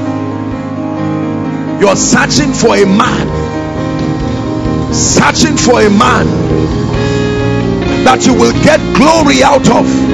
You're searching for a man. Searching for a man that you will get glory out of.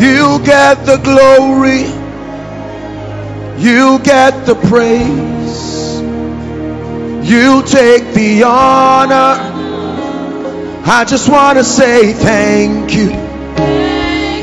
You get the glory, you get the praise, you take the honor. I just want to say thank you.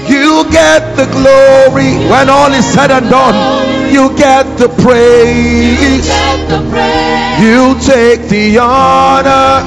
You get the glory when all is said and done. You get the praise. You take the honor.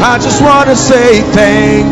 I just want to say thank.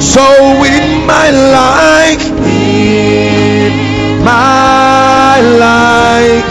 So in my life, in my life,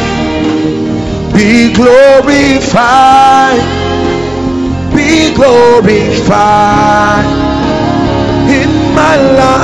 be glorified, be glorified in my life.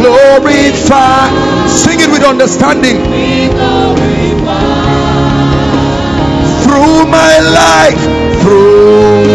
Glorified. Sing it with understanding. Through my life, through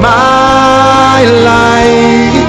my life,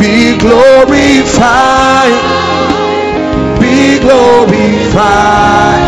be glorified, be glorified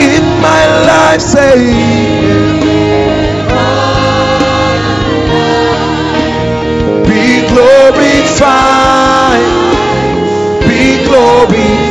in my life. Say,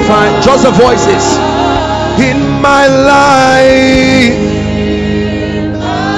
glorified. Just the voices in my life.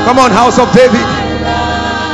Come on, house of David.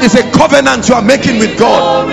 It's a covenant you are making with God.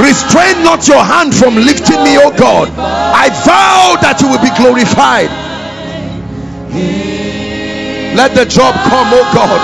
Restrain not your hand from lifting me, oh God. I vow that you will be glorified. Let the job come, oh God.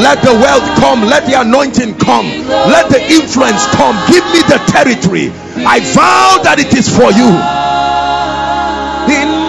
Let the wealth come. Let the anointing come. Let the influence come. Give me the territory. I vow that it is for you.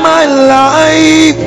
In my life.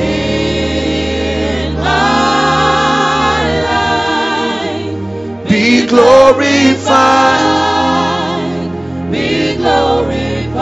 Be glorified. Be glorified.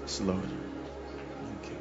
Yes, Lord. Thank you.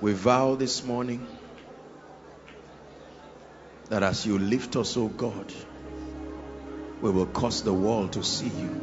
We vow this morning that as you lift us, oh God, we will cause the world to see you.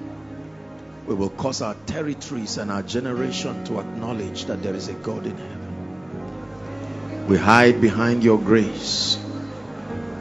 We will cause our territories and our generation to acknowledge that there is a God in heaven. We hide behind your grace,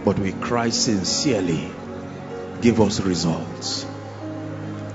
but we cry sincerely, give us results.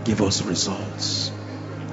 Give us results.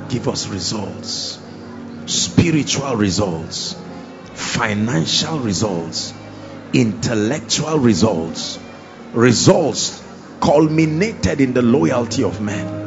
Give us results. Spiritual results. Financial results. Intellectual results. Results culminated in the loyalty of men.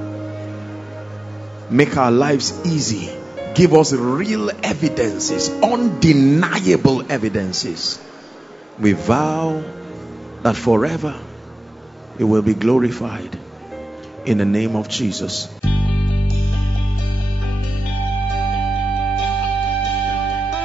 Make our lives easy. Give us real evidences, undeniable evidences. We vow that forever it will be glorified in the name of Jesus.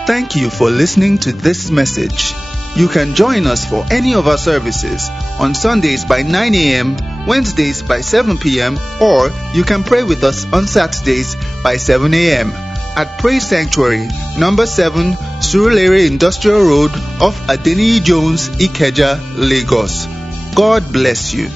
Thank you for listening to this message. You can join us for any of our services on Sundays by 9 a.m., Wednesdays by 7 p.m., or you can pray with us on Saturdays by 7 a.m. at Praise Sanctuary, number 7, Surulere Industrial Road off Adeniyi Jones, Ikeja, Lagos. God bless you.